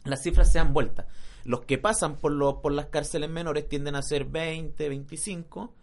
las cifras se han vuelto. Los que pasan por, lo, por las cárceles menores tienden a ser 20, 25,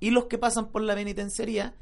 y los que pasan por la penitenciaría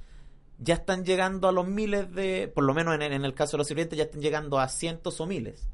ya están llegando a los miles de, por lo menos en, el caso de los sirvientes, ya están llegando a cientos o miles.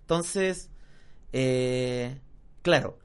Entonces, eh, claro,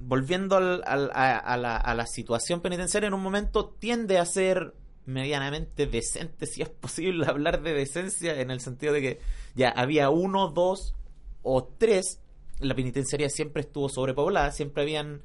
volviendo al, a, la, a, la, situación penitenciaria, en un momento tiende a ser medianamente decente, si es posible hablar de decencia, en el sentido de que ya había uno, dos o tres, la penitenciaria siempre estuvo sobrepoblada, siempre habían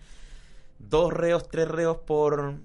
dos reos, tres reos por,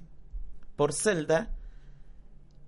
por celda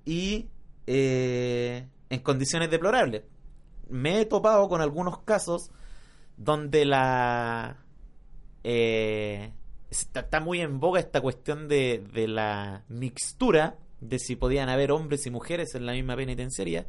y eh, en condiciones deplorables. Me he topado con algunos casos donde la... Eh, está, muy en boga esta cuestión de, de la mixtura, de si podían haber hombres y mujeres en la misma penitenciaria.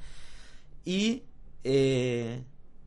Y eh,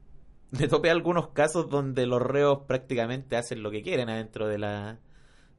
me topé algunos casos donde los reos prácticamente hacen lo que quieren adentro de la,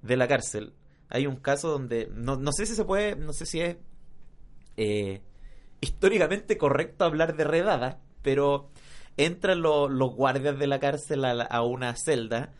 de la cárcel. Hay un caso donde, no, no sé si se puede, no sé si es eh, históricamente correcto hablar de redada, pero entran lo- los guardias de la cárcel a, a una celda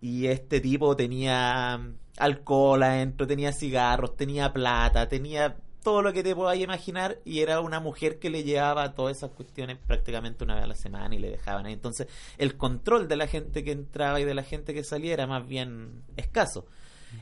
y este tipo tenía alcohol adentro, tenía cigarros, tenía plata, tenía todo lo que te podáis imaginar y era una mujer que le llevaba todas esas cuestiones prácticamente una vez a la semana y le dejaban ahí. Entonces el control de la gente que entraba y de la gente que salía era más bien escaso.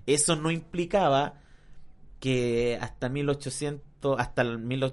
Eso no implicaba que hasta 1800, hasta,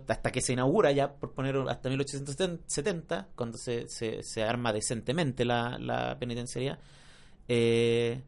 hasta que se inaugura ya, por poner hasta 1870, cuando se, se, se arma decentemente la, la penitenciaría, eh,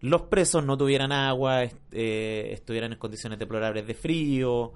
los presos no tuvieran agua, est- eh, estuvieran en condiciones deplorables de frío,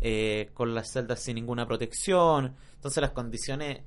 eh, con las celdas sin ninguna protección. Entonces las condiciones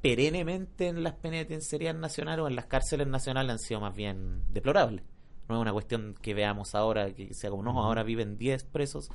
perennemente en las penitenciarías nacionales o en las cárceles nacionales han sido más bien deplorables. No es una cuestión que veamos ahora, que sea como, no, ahora viven 10 presos.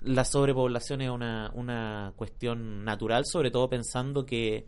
La sobrepoblación es una, una cuestión natural, sobre todo pensando que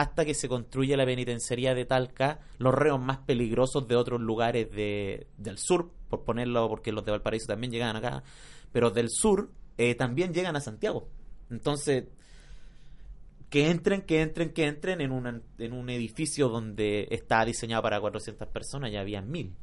hasta que se construye la penitenciaría de Talca, los reos más peligrosos de otros lugares de, del sur, por ponerlo, porque los de Valparaíso también llegan acá, pero del sur eh, también llegan a Santiago. Entonces, que entren, que entren, que entren en, una- en un edificio donde está diseñado para 400 personas, ya había mil.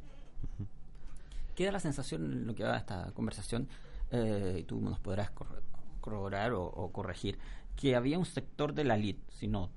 Queda la sensación, en lo que va a esta conversación, eh, y tú nos podrás corro- corroborar o, o corregir, que había un sector de la elite, si no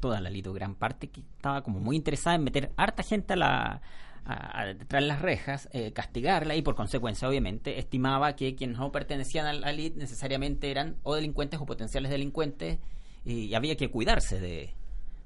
toda la elite o gran parte, que estaba como muy interesada en meter harta gente a la a- a- de las rejas, eh, castigarla y por consecuencia, obviamente, estimaba que quienes no pertenecían a la elite necesariamente eran o delincuentes o potenciales delincuentes y había que cuidarse de,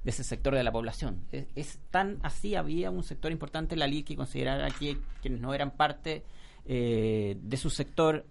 de ese sector de la población. Es, tan así, había un sector importante en la elite que considerara que quienes no eran parte eh, de su sector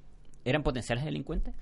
eran potenciales delincuentes.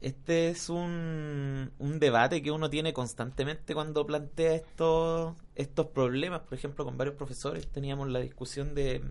Este es un, un debate que uno tiene constantemente cuando plantea estos, estos problemas. Por ejemplo, con varios profesores teníamos la discusión de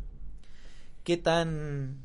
qué tan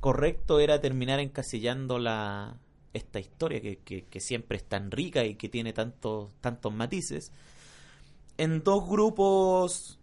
correcto era terminar encasillando la, esta historia que, que- que siempre es tan rica y que tiene tantos, tantos matices en dos grupos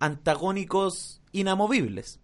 antagónicos inamovibles.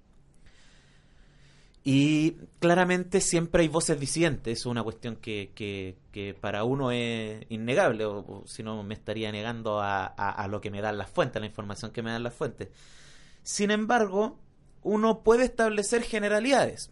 Y claramente siempre hay voces disidentes, es una cuestión que, que, para uno es innegable, o, si no me estaría negando a, a- a lo que me dan las fuentes, a la información que me dan las fuentes. Sin embargo, uno puede establecer generalidades,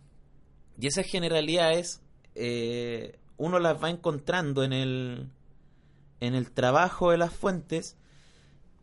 y esas generalidades eh, uno las va encontrando en el, en el trabajo de las fuentes,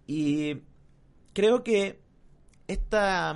y creo que esta,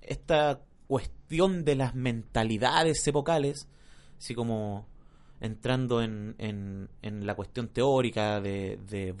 esta cuestión de las mentalidades epocales, así como entrando en, la cuestión teórica de, de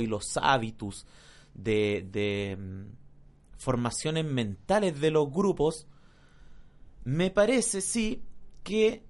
y los hábitos, de, mm, formaciones mentales de los grupos, me parece, sí, que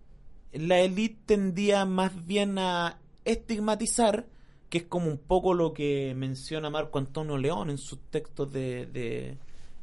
la élite tendía más bien a estigmatizar, que es como un poco lo que menciona Marco Antonio León en sus textos de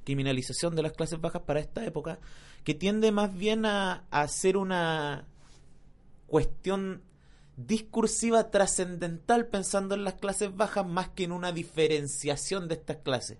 criminalización de las clases bajas para esta época, que tiende más bien a, a ser una cuestión discursiva trascendental pensando en las clases bajas más que en una diferenciación de estas clases.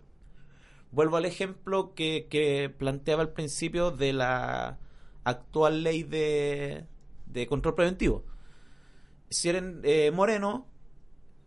Vuelvo al ejemplo que, planteaba al principio de la actual ley de, de control preventivo. Si eres eh, moreno,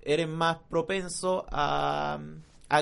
eres más propenso a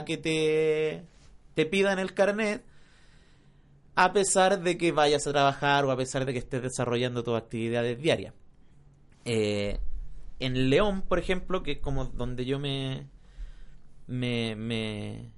que te, te pidan el carnet a pesar de que vayas a trabajar o a pesar de que estés desarrollando tus actividades diarias. Eh, en León, por ejemplo, que es como donde yo me me, me,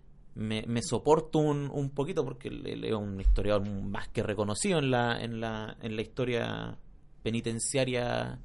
me, soporto un, un poquito porque le- leo un historiador más que reconocido en la, en la, en la historia penitenciaria,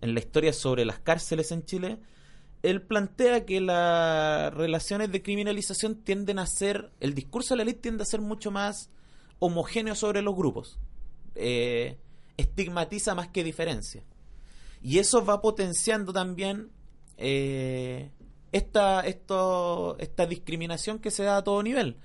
en la historia sobre las cárceles en Chile, él plantea que las relaciones de criminalización tienden a ser, el discurso de la ley tiende a ser mucho más homogéneo sobre los grupos. Eh, estigmatiza más que diferencia. Y eso va potenciando también eh, esta, esto, esta discriminación que se da a todo nivel.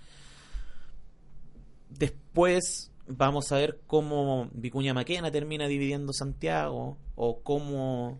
Después vamos a ver cómo Vicuña Maquena termina dividiendo Santiago o cómo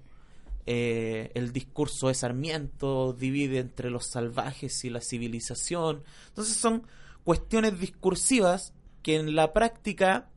eh, el discurso de Sarmiento divide entre los salvajes y la civilización. Entonces son cuestiones discursivas que en la práctica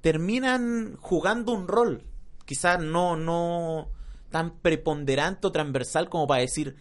terminan jugando un rol, quizás no, no tan preponderante o transversal como para decir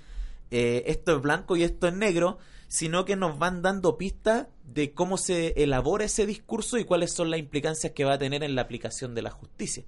eh, esto es blanco y esto es negro, sino que nos van dando pistas de cómo se elabora ese discurso y cuáles son las implicancias que va a tener en la aplicación de la justicia.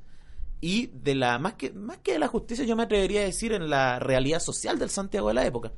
Y de la más que más que de la justicia yo me atrevería a decir en la realidad social del Santiago de la época.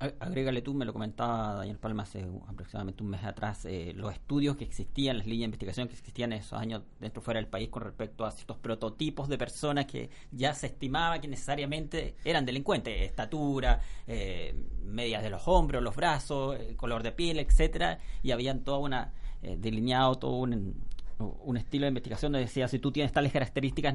Agrégale tú, me lo comentaba Daniel Palma hace aproximadamente un mes atrás, eh, los estudios que existían, las líneas de investigación que existían en esos años dentro fuera del país con respecto a ciertos prototipos de personas que ya se estimaba que necesariamente eran delincuentes, estatura, eh, medias de los hombros, los brazos, eh, color de piel, etcétera, y habían toda una delineado todo un, un estilo de investigación donde decía si tú tienes tales características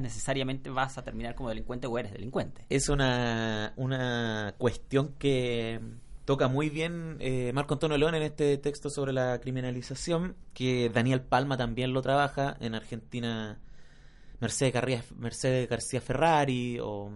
necesariamente vas a terminar como delincuente o eres delincuente. Es una, una cuestión que toca muy bien eh, Marco Antonio León en este texto sobre la criminalización, que Daniel Palma también lo trabaja en Argentina, Mercedes, Mercedes García Ferrari, o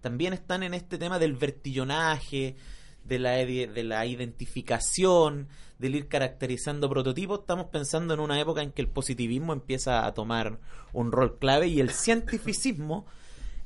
también están en este tema del vertillonaje, de la, de la identificación, del ir caracterizando prototipos, estamos pensando en una época en que el positivismo empieza a tomar un rol clave y el cientificismo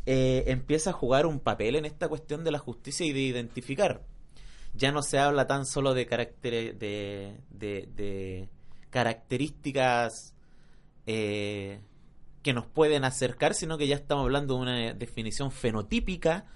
eh, empieza a jugar un papel en esta cuestión de la justicia y de identificar. Ya no se habla tan solo de, de, de, características eh, que nos pueden acercar, sino que ya estamos hablando de una definición fenotípica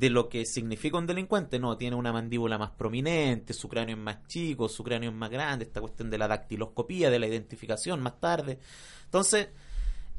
de lo que significa un delincuente. No, tiene una mandíbula más prominente, su cráneo es más chico, su cráneo es más grande, esta cuestión de la dactiloscopía, de la identificación más tarde. Entonces,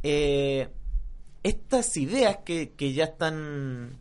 eh, estas ideas que, que ya están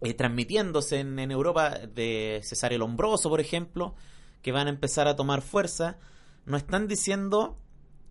eh, transmitiéndose en, en, Europa de Cesario Lombroso, por ejemplo, que van a empezar a tomar fuerza, nos están diciendo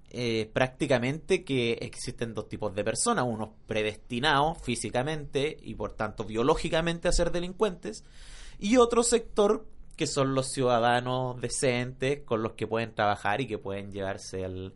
eh, prácticamente que existen dos tipos de personas, unos predestinados físicamente y por tanto biológicamente a ser delincuentes, y otro sector que son los ciudadanos decentes con los que pueden trabajar y que pueden llevarse al,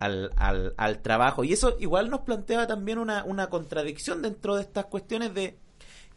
al, al, trabajo. Y eso igual nos plantea también una, una contradicción dentro de estas cuestiones de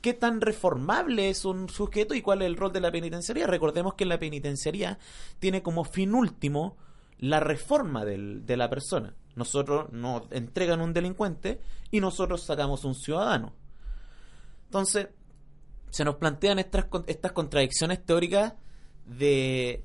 qué tan reformable es un sujeto y cuál es el rol de la penitenciaría. Recordemos que la penitenciaría tiene como fin último la reforma del, de la persona. Nosotros nos entregan un delincuente y nosotros sacamos un ciudadano. Entonces, se nos plantean estas, estas contradicciones teóricas de,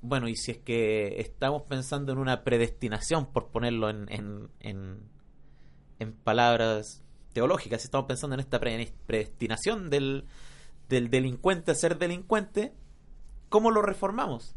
bueno, y si es que estamos pensando en una predestinación, por ponerlo en, en, en, palabras teológicas, si estamos pensando en esta predestinación del, del delincuente a ser delincuente, ¿cómo lo reformamos?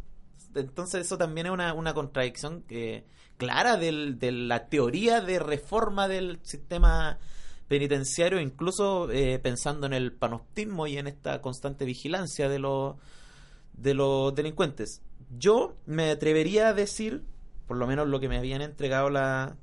Entonces eso también es una, una contradicción que, clara del, de la teoría de reforma del sistema penitenciario, incluso eh, pensando en el panoptismo y en esta constante vigilancia de los de los delincuentes. Yo me atrevería a decir, por lo menos lo que me habían entregado la,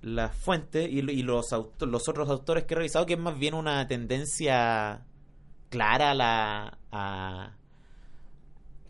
la fuente y, los, los otros autores que he revisado, que es más bien una tendencia clara a la, a,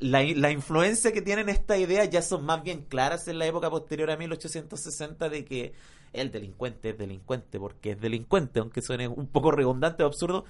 la, la, influencia que tienen esta idea ya son más bien claras en la época posterior a 1860 de que el delincuente es delincuente porque es delincuente, aunque suene un poco redundante o absurdo,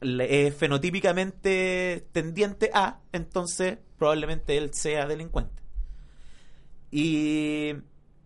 es fenotípicamente tendiente a, entonces probablemente él sea delincuente. Y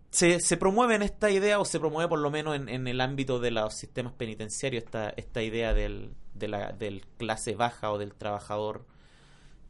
se, se promueve en esta idea, o se promueve por lo menos en, en el ámbito de los sistemas penitenciarios, esta, esta idea del, de del clase baja o del trabajador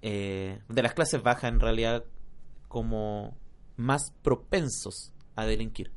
eh, de las clases bajas en realidad como más propensos a delinquir.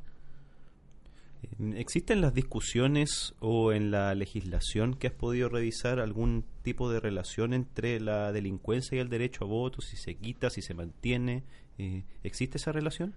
¿Existen las discusiones o en la legislación que has podido revisar algún tipo de relación entre la delincuencia y el derecho a voto? Si se quita, si se mantiene. Eh, ¿Existe esa relación?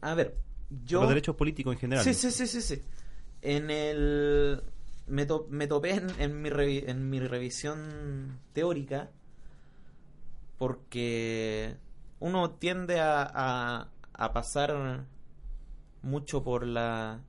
A ver, yo... Los derechos políticos en general. Sí, sí, sí, sí, sí. En el... Me, me topé en, en, mi en mi revisión teórica porque uno tiende a, a, pasar mucho por la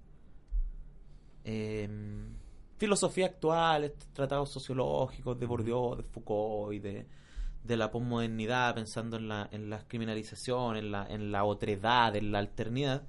em, filosofía actual, estos tratados sociológicos de Bourdieu, de Foucault y de, de la posmodernidad, pensando en la, en la criminalización, en la, en la otredad, en la alternidad.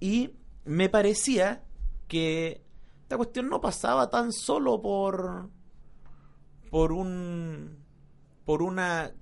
Y me parecía que esta cuestión no pasaba tan solo por por un por una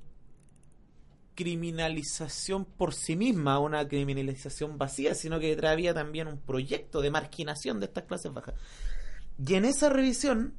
criminalización por sí misma, una criminalización vacía, sino que traía también un proyecto de marginación de estas clases bajas. Y en esa revisión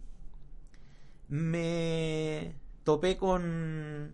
me topé con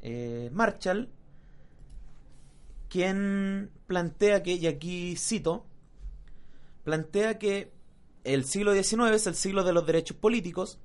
eh, Marshall, quien plantea que, y aquí cito, plantea que el siglo XIX es el siglo de los derechos políticos,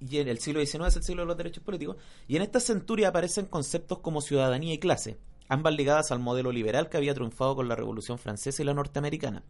y en el siglo XIX es el siglo de los derechos políticos, y en esta centuria aparecen conceptos como ciudadanía y clase, ambas ligadas al modelo liberal que había triunfado con la Revolución Francesa y la norteamericana.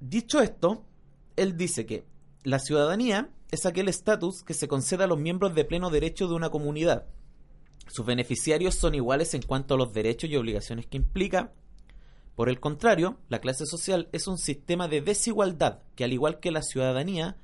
Dicho esto, él dice que la ciudadanía es aquel estatus que se concede a los miembros de pleno derecho de una comunidad. Sus beneficiarios son iguales en cuanto a los derechos y obligaciones que implica. Por el contrario, la clase social es un sistema de desigualdad que, al igual que la ciudadanía,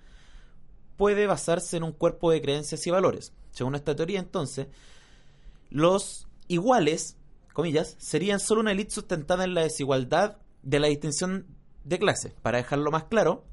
puede basarse en un cuerpo de creencias y valores. Según esta teoría, entonces, los iguales, comillas, serían solo una élite sustentada en la desigualdad de la distinción de clase. Para dejarlo más claro,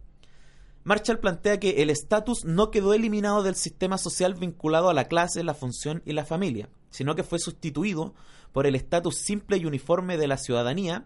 Marshall plantea que el estatus no quedó eliminado del sistema social vinculado a la clase, la función y la familia, sino que fue sustituido por el estatus simple y uniforme de la ciudadanía,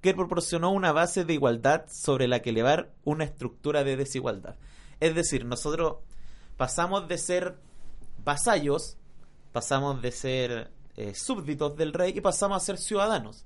que proporcionó una base de igualdad sobre la que elevar una estructura de desigualdad. Es decir, nosotros pasamos de ser vasallos, pasamos de ser eh, súbditos del rey y pasamos a ser ciudadanos.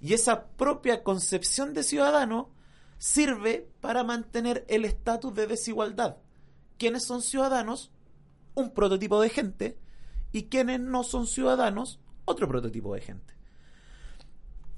Y esa propia concepción de ciudadano sirve para mantener el estatus de desigualdad. ¿Quiénes son ciudadanos? Un prototipo de gente. Y quienes no son ciudadanos, otro prototipo de gente.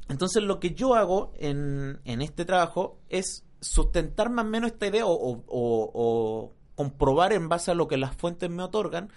Entonces lo que yo hago en, en este trabajo es sustentar más o menos esta idea o, comprobar en base a lo que las fuentes me otorgan,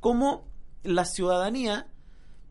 cómo la ciudadanía,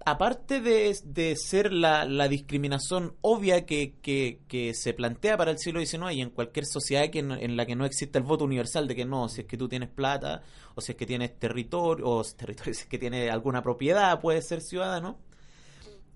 aparte de, ser la, discriminación obvia que, se plantea para el siglo XIX y en cualquier sociedad que en la que no existe el voto universal de que no, si es que tú tienes plata, o si es que tienes territorio, o territorio, si es que tienes alguna propiedad, puedes ser ciudadano,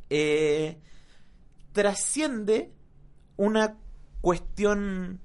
eh, trasciende una cuestión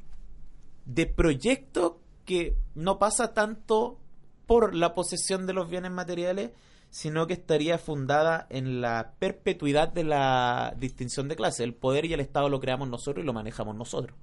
de proyecto que no pasa tanto por la posesión de los bienes materiales, sino que estaría fundada en la perpetuidad de la distinción de clase. El poder y el Estado lo creamos nosotros y lo manejamos nosotros.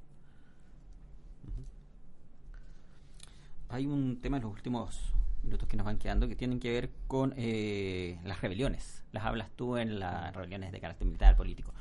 Hay un tema en los últimos minutos que nos van quedando que tienen que ver con eh, las rebeliones. Las hablas tú en las rebeliones de carácter militar político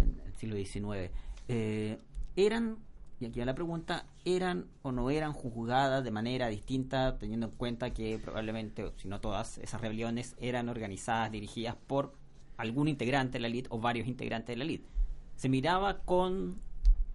en el siglo XIX. Eh, eran, y aquí va la pregunta, eran o no eran juzgadas de manera distinta, teniendo en cuenta que probablemente, si no todas, esas rebeliones eran organizadas, dirigidas por algún integrante de la elite o varios integrantes de la elite. ¿Se miraba con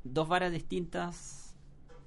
dos varas distintas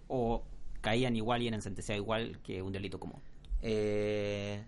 o caían igual y eran sentenciados igual que un delito común? Eh,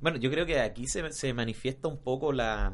bueno, yo creo que aquí se, se manifiesta un poco la,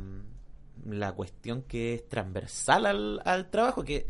la cuestión que es transversal al, al trabajo, que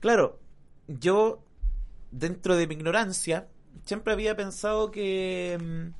Claro, yo, dentro de mi ignorancia, siempre había pensado que mm,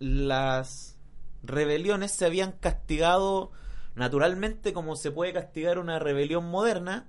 las rebeliones se habían castigado naturalmente como se puede castigar una rebelión moderna,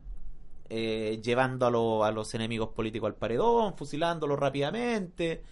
eh, llevando a, a, los enemigos políticos al paredón, fusilándolos rápidamente,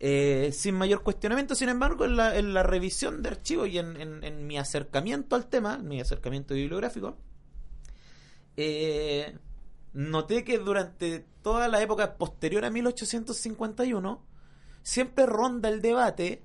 eh, sin mayor cuestionamiento. Sin embargo, en la, en la revisión de archivos y en, en, mi acercamiento al tema, mi acercamiento bibliográfico, eh, noté que durante toda la época posterior a 1851 siempre ronda el debate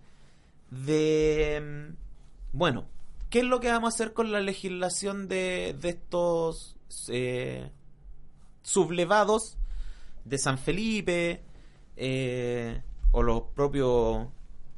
de, mm, bueno, ¿qué es lo que vamos a hacer con la legislación de, de estos eh, sublevados de San Felipe eh, o los propios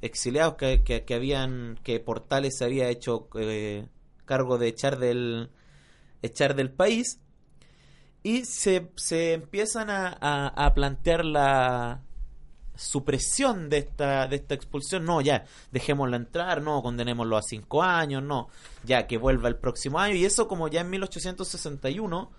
exiliados que, que, habían, que Portales se había hecho eh, cargo de echar del echar del país y se, se empiezan a, a, plantear la supresión de esta, de esta expulsión. No, ya, dejémosla entrar, no, condenémoslo a cinco años, no, ya que vuelva el próximo año. Y eso como ya en 1861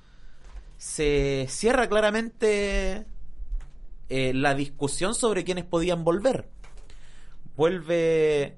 se cierra claramente eh, la discusión sobre quiénes podían volver. Vuelve...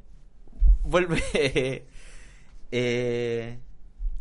Vuelve... eh,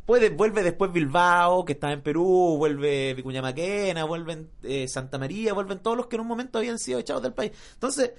puede, vuelve después Bilbao, que está en Perú, vuelve Vicuña Maquena, vuelven eh, Santa María, vuelven todos los que en un momento habían sido echados del país. Entonces,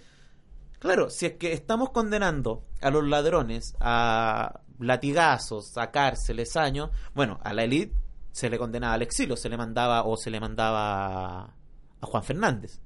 claro, si es que estamos condenando a los ladrones a latigazos, a cárceles, años, bueno, a la élite se le condenaba al exilio, se le mandaba o se le mandaba a Juan Fernández.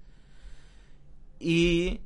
Y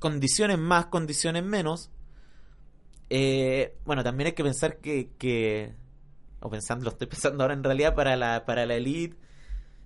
condiciones más, condiciones menos. Eh, bueno, también hay que pensar que, que, o pensando, lo estoy pensando ahora en realidad para la, para la elite,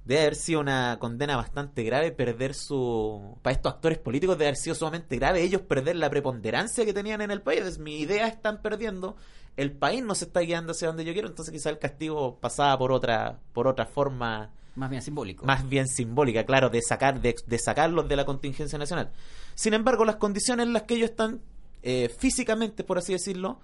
debe haber sido una condena bastante grave perder su... Para estos actores políticos debe haber sido sumamente grave ellos perder la preponderancia que tenían en el país. Mi idea están perdiendo, el país no se está guiando hacia donde yo quiero, entonces quizá el castigo pasaba por otra, por otra forma Más bien simbólico. más bien simbólica, claro, de sacar, de, de sacarlos de la contingencia nacional. Sin embargo, las condiciones en las que ellos están eh, físicamente, por así decirlo,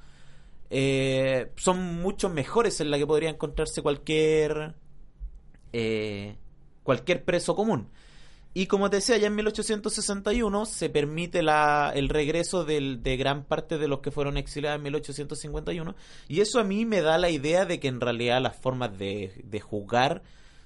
eh, son mucho mejores en la que podría encontrarse cualquier eh, cualquier preso común. Y como te decía, ya en 1861 se permite la, el regreso del- de gran parte de los que fueron exiliados en 1851. Y eso a mí me da la idea de que en realidad las formas de, de juzgar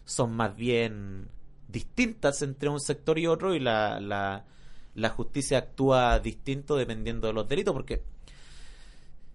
son más bien distintas entre un sector y otro y la, la justicia actúa distinto dependiendo de los delitos. Porque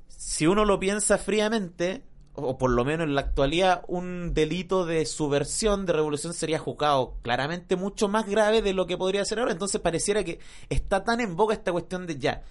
si uno lo piensa fríamente, o por lo menos en la actualidad, un delito de subversión de revolución sería juzgado claramente mucho más grave de lo que podría ser ahora. Entonces pareciera que está tan en boga esta cuestión de ya.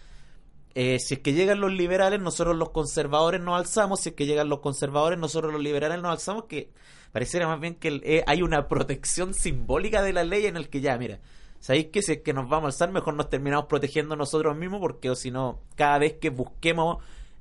eh, si es que llegan los liberales, nosotros los conservadores nos alzamos. Si es que llegan los conservadores, nosotros los liberales nos alzamos. Que pareciera más bien que eh, hay una protección simbólica de la ley en el que ya, mira, ¿sabéis que si es que nos vamos a alzar, mejor nos terminamos protegiendo nosotros mismos? Porque si no, cada vez que busquemos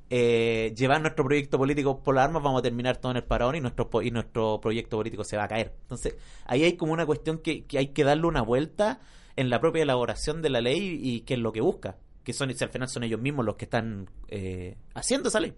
eh, llevar nuestro proyecto político por las armas, vamos a terminar todo en el paraón y nuestro, y nuestro proyecto político se va a caer. Entonces, ahí hay como una cuestión que, que hay que darle una vuelta en la propia elaboración de la ley y qué es lo que busca. Que son, si al final son ellos mismos los que están eh, haciendo esa ley.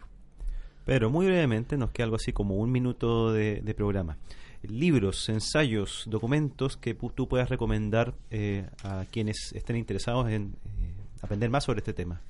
Pero muy brevemente, nos queda algo así como un minuto de programa. Libros, ensayos, documentos que tú puedas recomendar eh, a quienes estén interesados en eh, aprender más sobre este tema.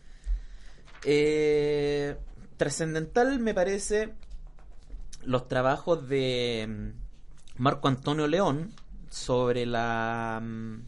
Eh, trascendental me parece los trabajos de mm, Marco Antonio León sobre la mm,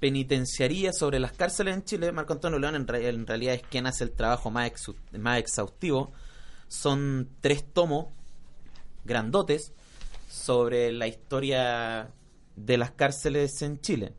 penitenciaría, sobre las cárceles en Chile. Marco Antonio León en, re- en realidad es quien hace el trabajo más, más exhaustivo. Son tres tomos grandotes sobre la historia de las cárceles en Chile.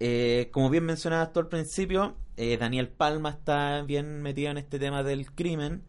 Eh, como bien mencionabas tú al principio, eh, Daniel Palma está bien metido en este tema del crimen.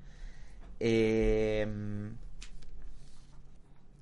Eh,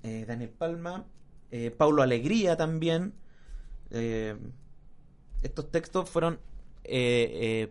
Daniel Palma, Paulo Alegría también. Estos textos fueron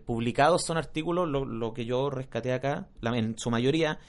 publicados, son artículos, lo, que yo rescaté acá, en su mayoría,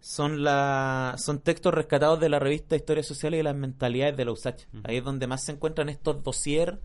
son la son textos rescatados de la revista Historia Social y de las Mentalidades de la USACH. Ahí es donde más se encuentran estos dossier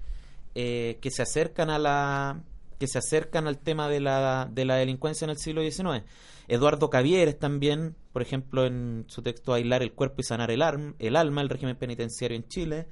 eh, que se acercan a la que se acercan al tema de la, de la delincuencia en el siglo XIX. Eduardo Cavieres también, por ejemplo, en su texto Aislar el cuerpo y sanar el, arm- el alma, el régimen penitenciario en Chile.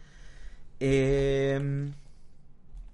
Eh,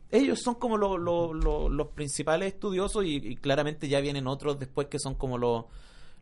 ellos son como lo- lo- lo- los principales estudiosos y, y claramente ya vienen otros después que son como los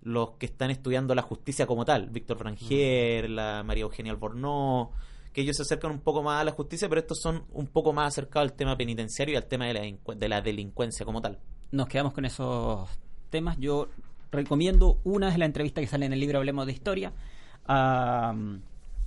los que están estudiando la justicia como tal, Víctor Franger, la María Eugenia Albornoz, que ellos se acercan un poco más a la justicia, pero estos son un poco más acercados al tema penitenciario y al tema de la, de la delincuencia como tal. Nos quedamos con esos temas. Yo recomiendo una de las entrevistas que sale en el libro Hablemos de Historia a um,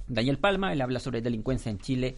Daniel Palma. Él habla sobre delincuencia en Chile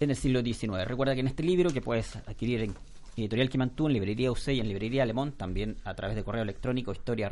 en el siglo XIX. Recuerda que en este libro, que puedes adquirir en Editorial Quimantú, en Librería UC y en Librería Alemón, también a través de correo electrónico historia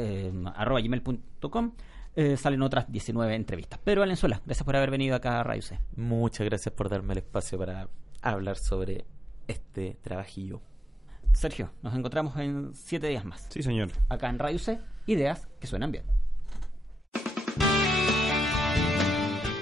eh, arroba gmail.com, eh, salen otras 19 entrevistas. Pero Valenzuela, gracias por haber venido acá a Radio C. Muchas gracias por darme el espacio para hablar sobre este trabajillo. Sergio, nos encontramos en 7 días más. Sí, señor. Acá en Radio C, ideas que suenan bien.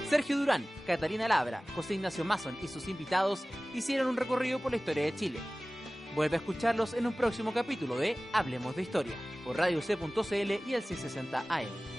Sergio Durán, Catarina Labra, José Ignacio Mason y sus invitados hicieron un recorrido por la historia de Chile. Vuelve a escucharlos en un próximo capítulo de Hablemos de Historia, por Radio C.cl y el 660 AM.